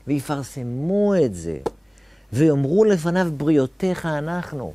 ויפרסמו את זה, ויאמרו לפניו בריותיך אנחנו.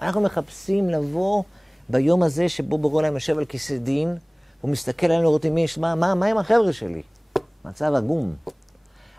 אנחנו מחפשים לבוא ביום הזה שבו ברור להם יושב על כיסא דין, הוא מסתכל עלינו לראות מי יש, מה, מה, מה עם החבר'ה שלי? מצב עגום.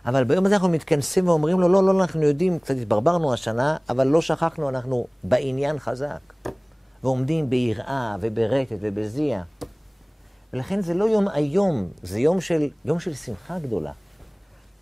אבל ביום הזה אנחנו מתכנסים ואומרים לו, לא, לא, אנחנו יודעים, קצת התברברנו השנה, אבל לא שכחנו, אנחנו בעניין חזק. ועומדים ביראה וברטט ובזיע. ולכן זה לא יום איום, זה יום של, יום של שמחה גדולה.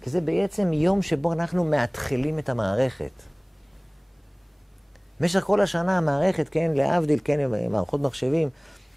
כי זה בעצם יום שבו אנחנו מאתחלים את המערכת. במשך כל השנה המערכת, כן, להבדיל, כן, מערכות מחשבים,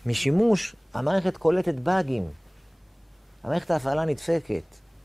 משימוש, המערכת קולטת באגים. המערכת ההפעלה נדפקת.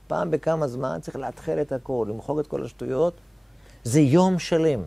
פעם בכמה זמן צריך לאתחל את הכל, למחוק את כל השטויות. זה יום שלם.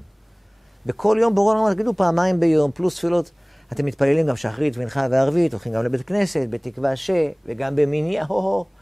בכל יום ברור לנו, תגידו פעמיים ביום, פלוס תפילות. אתם מתפללים גם שחרית, מנחה וערבית, הולכים גם לבית כנסת, בתקווה ש... וגם במיניה, הו-הו.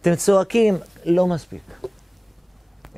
אתם צועקים, לא מספיק.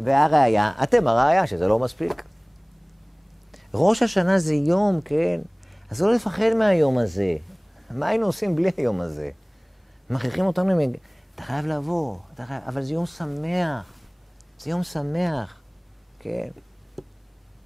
והראיה, אתם הראיה שזה לא מספיק. ראש השנה זה יום, כן, אז לא לפחד מהיום הזה. מה היינו עושים בלי היום הזה? מכריחים אותנו. אתה חייב לבוא, אתה חייב... אבל זה יום שמח. זה יום שמח, כן.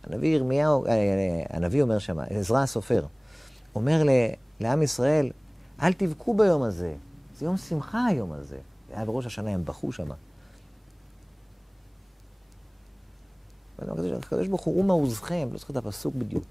הנביא ירמיהו, אה, אה, הנביא אומר שם, עזרא הסופר, אומר לעם ישראל, אל תבכו ביום הזה, זה יום שמחה היום הזה. היה בראש השנה, הם בכו שם. הקדוש ברוך הוא, הוא מעוזכם, לא זוכר את הפסוק בדיוק.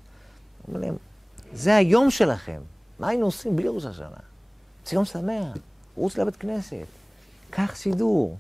אומר להם, זה היום שלכם, מה היינו עושים בלי ראש השנה? זה יום שמח, רוץ לבית כנסת, קח סידור,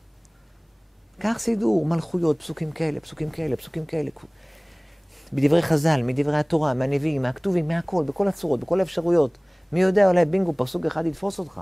קח סידור, מלכויות, פסוקים כאלה, פסוקים כאלה, פסוקים כאלה. בדברי חז"ל, מדברי התורה, מהנביאים, מהכתובים, מהכל, בכל הצורות, בכל האפשרויות. מי יודע, אולי בינגו, פסוק אחד יתפוס אותך,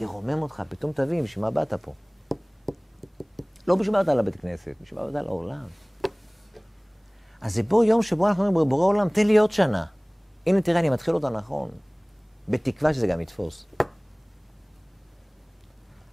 ירומם אותך, פתאום תבין בשביל מה באת פה. לא בשביל מה באת לבית כנסת, בשביל מה באת לעולם. אז זה בו יום שבו אנחנו אומרים, בורא עולם, תן לי עוד שנה. הנה, תראה, אני מתחיל אותה נכון, בתקווה שזה גם יתפוס.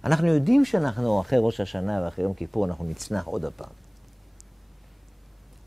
אנחנו יודעים שאנחנו אחרי ראש השנה ואחרי יום כיפור, אנחנו נצנח עוד הפעם.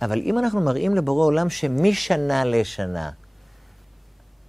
אבל אם אנחנו מראים לבורא עולם שמשנה לשנה,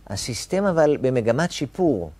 הסיסטם אבל במגמת שיפור.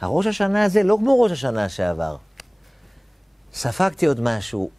הראש השנה הזה לא כמו ראש השנה שעבר. ספגתי עוד משהו,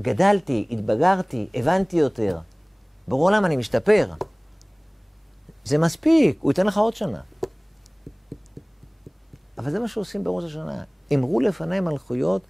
גדלתי, התבגרתי, הבנתי יותר. ברור עולם אני משתפר. זה מספיק, הוא ייתן לך עוד שנה. אבל זה מה שעושים בראש השנה. אמרו לפניי מלכויות,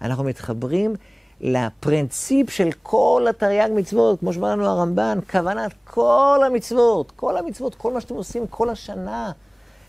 אנחנו מתחברים לפרינציפ של כל התרי"ג מצוות, כמו שאמר לנו הרמב"ן, כוונת כל המצוות, כל המצוות, כל מה שאתם עושים כל השנה,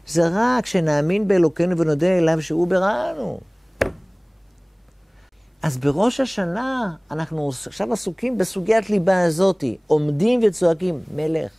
זה רק שנאמין באלוקינו ונודה אליו שהוא בראנו. אז בראש השנה אנחנו עכשיו עסוקים בסוגיית ליבה הזאתי, עומדים וצועקים, מלך.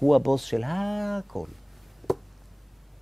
הוא הבוס של הכל.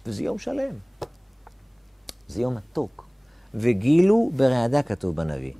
וזה יום שלם. זה יום מתוק. וגילו ברעדה, כתוב בנביא.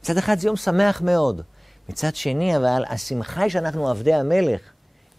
מצד אחד זה יום שמח מאוד. מצד שני, אבל השמחה היא שאנחנו עבדי המלך.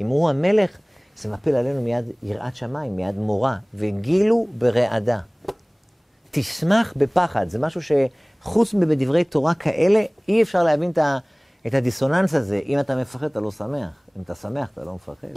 אם הוא המלך, זה מפיל עלינו מיד יראת שמיים, מיד מורה. וגילו ברעדה. תשמח בפחד. זה משהו שחוץ מבדברי תורה כאלה, אי אפשר להבין את, ה, את הדיסוננס הזה. אם אתה מפחד, אתה לא שמח. אם אתה שמח, אתה לא מפחד.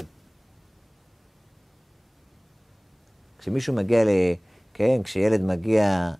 כשמישהו מגיע ל... כן, כשילד מגיע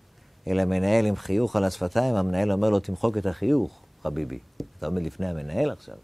אל המנהל עם חיוך על השפתיים, המנהל אומר לו, תמחוק את החיוך, חביבי. אתה עומד לפני המנהל עכשיו,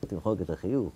תמחוק את החיוך.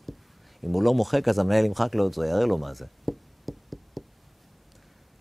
אם הוא לא מוחק, אז המנהל ימחק לו את זה, יראה לו מה זה.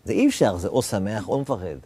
זה אי אפשר, זה או שמח או מפחד.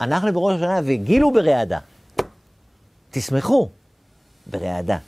אנחנו בראש השנה וגילו ברעדה. תשמחו ברעדה.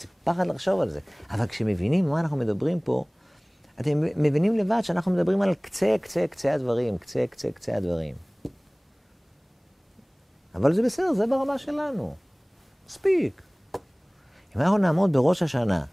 זה פחד לחשוב על זה. אבל כשמבינים מה אנחנו מדברים פה, אתם מבינים לבד שאנחנו מדברים על קצה, קצה, קצה הדברים, קצה, קצה, קצה הדברים. אבל זה בסדר, זה ברמה שלנו. מספיק. אם אנחנו נעמוד בראש השנה,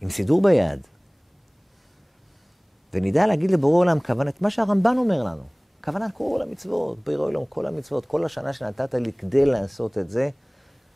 עם סידור ביד, ונדע להגיד לבורא עולם כוונת, מה שהרמב"ן אומר לנו, כוונת כל המצוות, בורא עולם כל המצוות, כל השנה שנתת לי כדי לעשות את זה,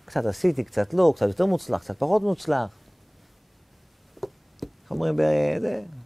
קצת עשיתי, קצת לא, קצת יותר מוצלח, קצת פחות מוצלח. איך אומרים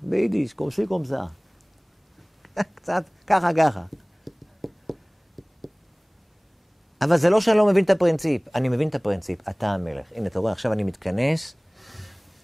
ביידיש, קומסי קומסה. קצת ככה ככה. אבל זה לא שאני לא מבין את הפרינציפ, אני מבין את הפרינציפ, אתה המלך. הנה, אתה רואה, עכשיו אני מתכנס,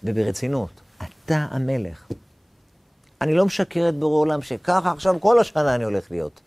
וברצינות, אתה המלך. אני לא משקר את בורא עולם שככה עכשיו כל השנה אני הולך להיות.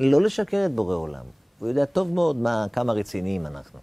לא לשקר את בורא עולם. הוא יודע טוב מאוד מה, כמה רציניים אנחנו.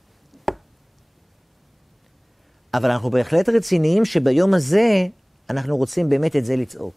אבל אנחנו בהחלט רציניים שביום הזה אנחנו רוצים באמת את זה לצעוק.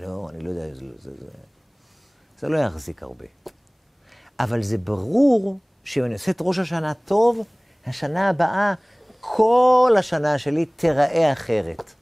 לא, אני לא יודע, זה, זה, זה, זה לא יחזיק הרבה. אבל זה ברור שאם אני עושה את ראש השנה טוב, השנה הבאה, כל השנה שלי תיראה אחרת.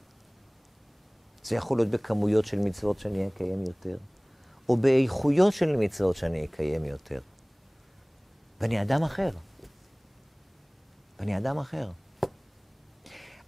זה יכול להיות בכמויות של מצוות שאני אקיים יותר, או באיכויות של מצוות שאני אקיים יותר. ואני אדם אחר. ואני אדם אחר.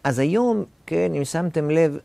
אז היום, כן, אם שמתם לב,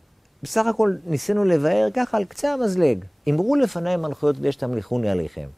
בסך הכל ניסינו לבאר ככה על קצה המזלג. אמרו לפניי מלכויות כדי שתמליכוני עליכם.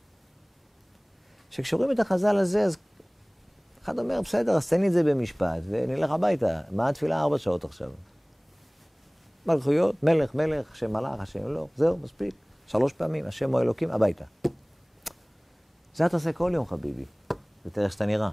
שכשרואים את החז"ל הזה, אז אחד אומר, בסדר, אז תן לי את זה במשפט, ונלך הביתה. מה התפילה ארבע שעות עכשיו? מלכויות, מלך, מלך, השם מלאך, השם לא, זהו, מספיק. שלוש פעמים, השם הוא אלוקים, הביתה. זה אתה עושה כל יום, חביבי. ותראה איך שאתה נראה.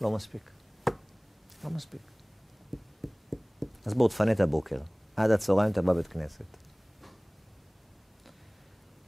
לא מספיק. לא מספיק. אז בואו, תפנה את הבוקר. עד הצהריים אתה בבית כנסת.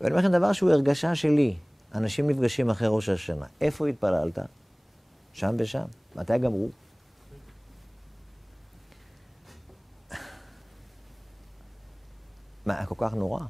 ואני אומר לכם דבר שהוא הרגשה שלי. אנשים נפגשים אחרי ראש השנה. איפה התפללת? שם ושם. מתי גמרו? מה, כל כך נורא?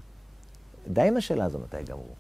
די עם השאלה הזו מתי גמרו.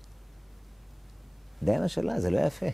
די עם השאלה, זה לא יפה.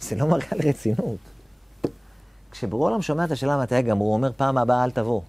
זה לא מראה על רצינות. כשברור העולם שומע את השאלה מתי גמרו, הוא אומר, פעם הבאה אל תבוא.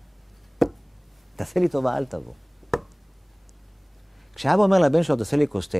תעשה לי טובה, אל תבוא. כשאבא אומר לבן שלו, תעשה לי כוס תה,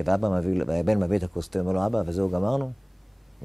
והבן מביא את הכוס תה, אומר לו, אבא, וזהו, גמרנו?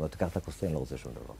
אומר, תיקח את הכוס תה, אני לא רוצה שום דבר.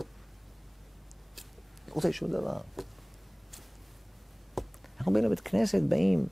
לא רוצה שום דבר. אנחנו באים לבית כנסת, באים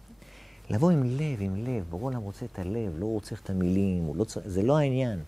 לבוא עם לב, עם לב. ברור העולם רוצה את הלב, לא רוצה את המילים, לא צר... זה לא העניין.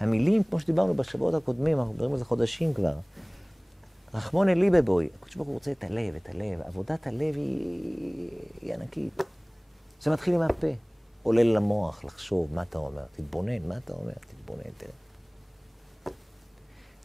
המילים, כמו שדיברנו בשבועות הקודמים, אנחנו מדברים על זה חודשים כבר. רחמון אלי בבוי, הקדוש ברוך הוא רוצה את הלב, את הלב. עבודת הלב היא, היא ענקית. זה מתחיל עם הפה. עולה למוח לחשוב מה אתה אומר, תתבונן, מה אתה אומר, תתבונן, תראה.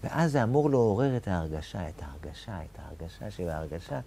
ואז זה אמור לעורר את ההרגשה, את ההרגשה, את ההרגשה שבהרגשה.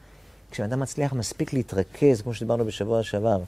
כשאדם מצליח מספיק להתרכז, כמו שדיברנו בשבוע שעבר,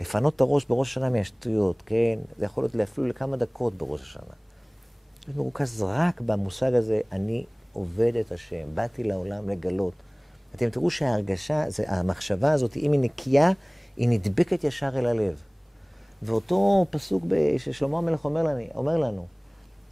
לפנות את הראש בראש השנה מהשטויות, כן? זה יכול להיות אפילו לכמה דקות בראש השנה. להיות מרוכז רק במושג הזה, אני עובד את השם, באתי לעולם לגלות. אתם תראו שההרגשה, זה, המחשבה הזאת, אם היא נקייה, היא נדבקת ישר אל הלב. ואותו פסוק ששלמה המלך אומר לנו, אומר לנו,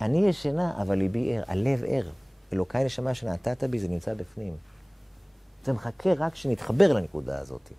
אני ישנה, אבל ליבי ער, הלב ער. אלוקיי נשמה שנעתת בי, זה נמצא בפנים. זה מחכה רק שנתחבר לנקודה הזאת.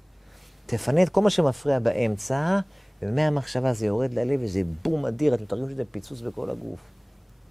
תפנה את כל מה שמפריע באמצע, ומהמחשבה זה יורד ללב, וזה בום אדיר, אתם תראו שזה פיצוץ בכל הגוף.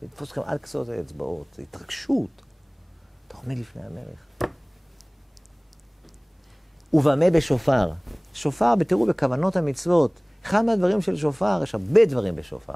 זה יתפוס אתכם עד קצות האצבעות, זה התרגשות. אתה עומד לפני המלך. ובמה בשופר? שופר, תראו, בכוונות המצוות. אחד מהדברים של שופר, יש הרבה דברים בשופר.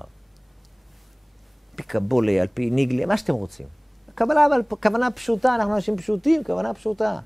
פי על פי ניגלה, מה שאתם רוצים. קבלה, אבל כוונה פשוטה, אנחנו אנשים פשוטים, כוונה פשוטה.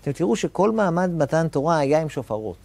אתם תראו שכל מעמד מתן תורה היה עם שופרות.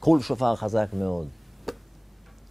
כל שופר חזק מאוד.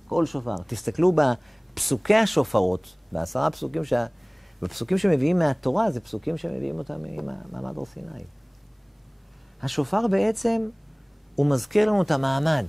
כל שופר. תסתכלו בפסוקי השופרות, בעשרה פסוקים, שה... בפסוקים שמביאים מהתורה, זה פסוקים שמביאים אותם ממעמד הר סיני. השופר בעצם, הוא מזכיר לנו את המעמד.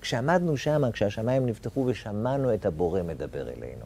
כשעמדנו שם, כשהשמיים נפתחו ושמענו את הבורא מדבר אלינו.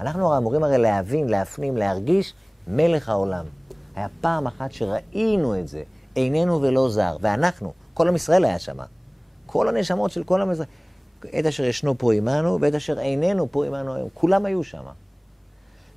אנחנו הרי אמורים הרי להבין, להפנים, להרגיש מלך העולם. היה פעם אחת שראינו את זה, איננו ולא זר, ואנחנו, כל עם ישראל היה שם. כל הנשמות של כל עם ישראל, עת אשר ישנו פה עמנו, ועת אשר איננו פה עמנו היום, כולם היו שם.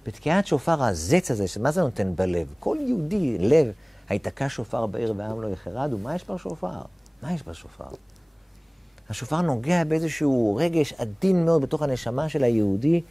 בתקיעת שופר הזץ הזה, מה זה נותן בלב? כל יהודי, לב, היתקע שופר בעיר והעם לא יחרד, ומה יש בשופר? מה יש בשופר? השופר נוגע באיזשהו רגש עדין מאוד בתוך הנשמה של היהודי,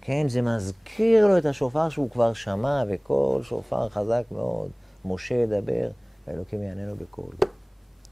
כן, זה מזכיר לו את השופר שהוא כבר שמע, וכל שופר חזק מאוד, משה ידבר, והאלוקים יעננו בקול.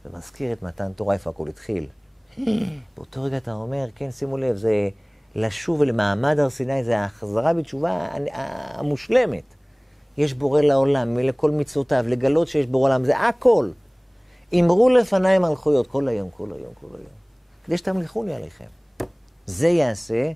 זה מזכיר את מתן תורה, איפה הכל התחיל. באותו רגע אתה אומר, כן, שימו לב, זה לשוב למעמד הר סיני, זה החזרה בתשובה המושלמת. יש בורא לעולם, ולכל מצוותיו, לגלות שיש בורא לעולם, זה הכל. אמרו לפניי מלכויות כל היום, כל היום, כל היום. כדי שתמליכוני עליכם. זה יעשה,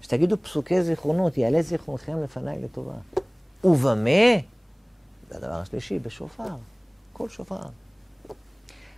שתגידו פסוקי זיכרונות, יעלה זיכרונכם לפניי לטובה. ובמה? זה הדבר השלישי, בשופר. כל שופר.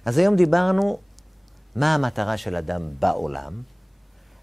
אז היום דיברנו מה המטרה של אדם בעולם,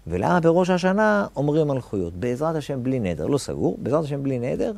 ולמה בראש השנה אומרים מלכויות. בעזרת השם בלי נדר, לא סגור, בעזרת השם בלי נדר,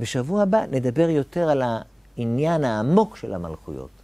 בשבוע הבא נדבר יותר על העניין העמוק של המלכויות.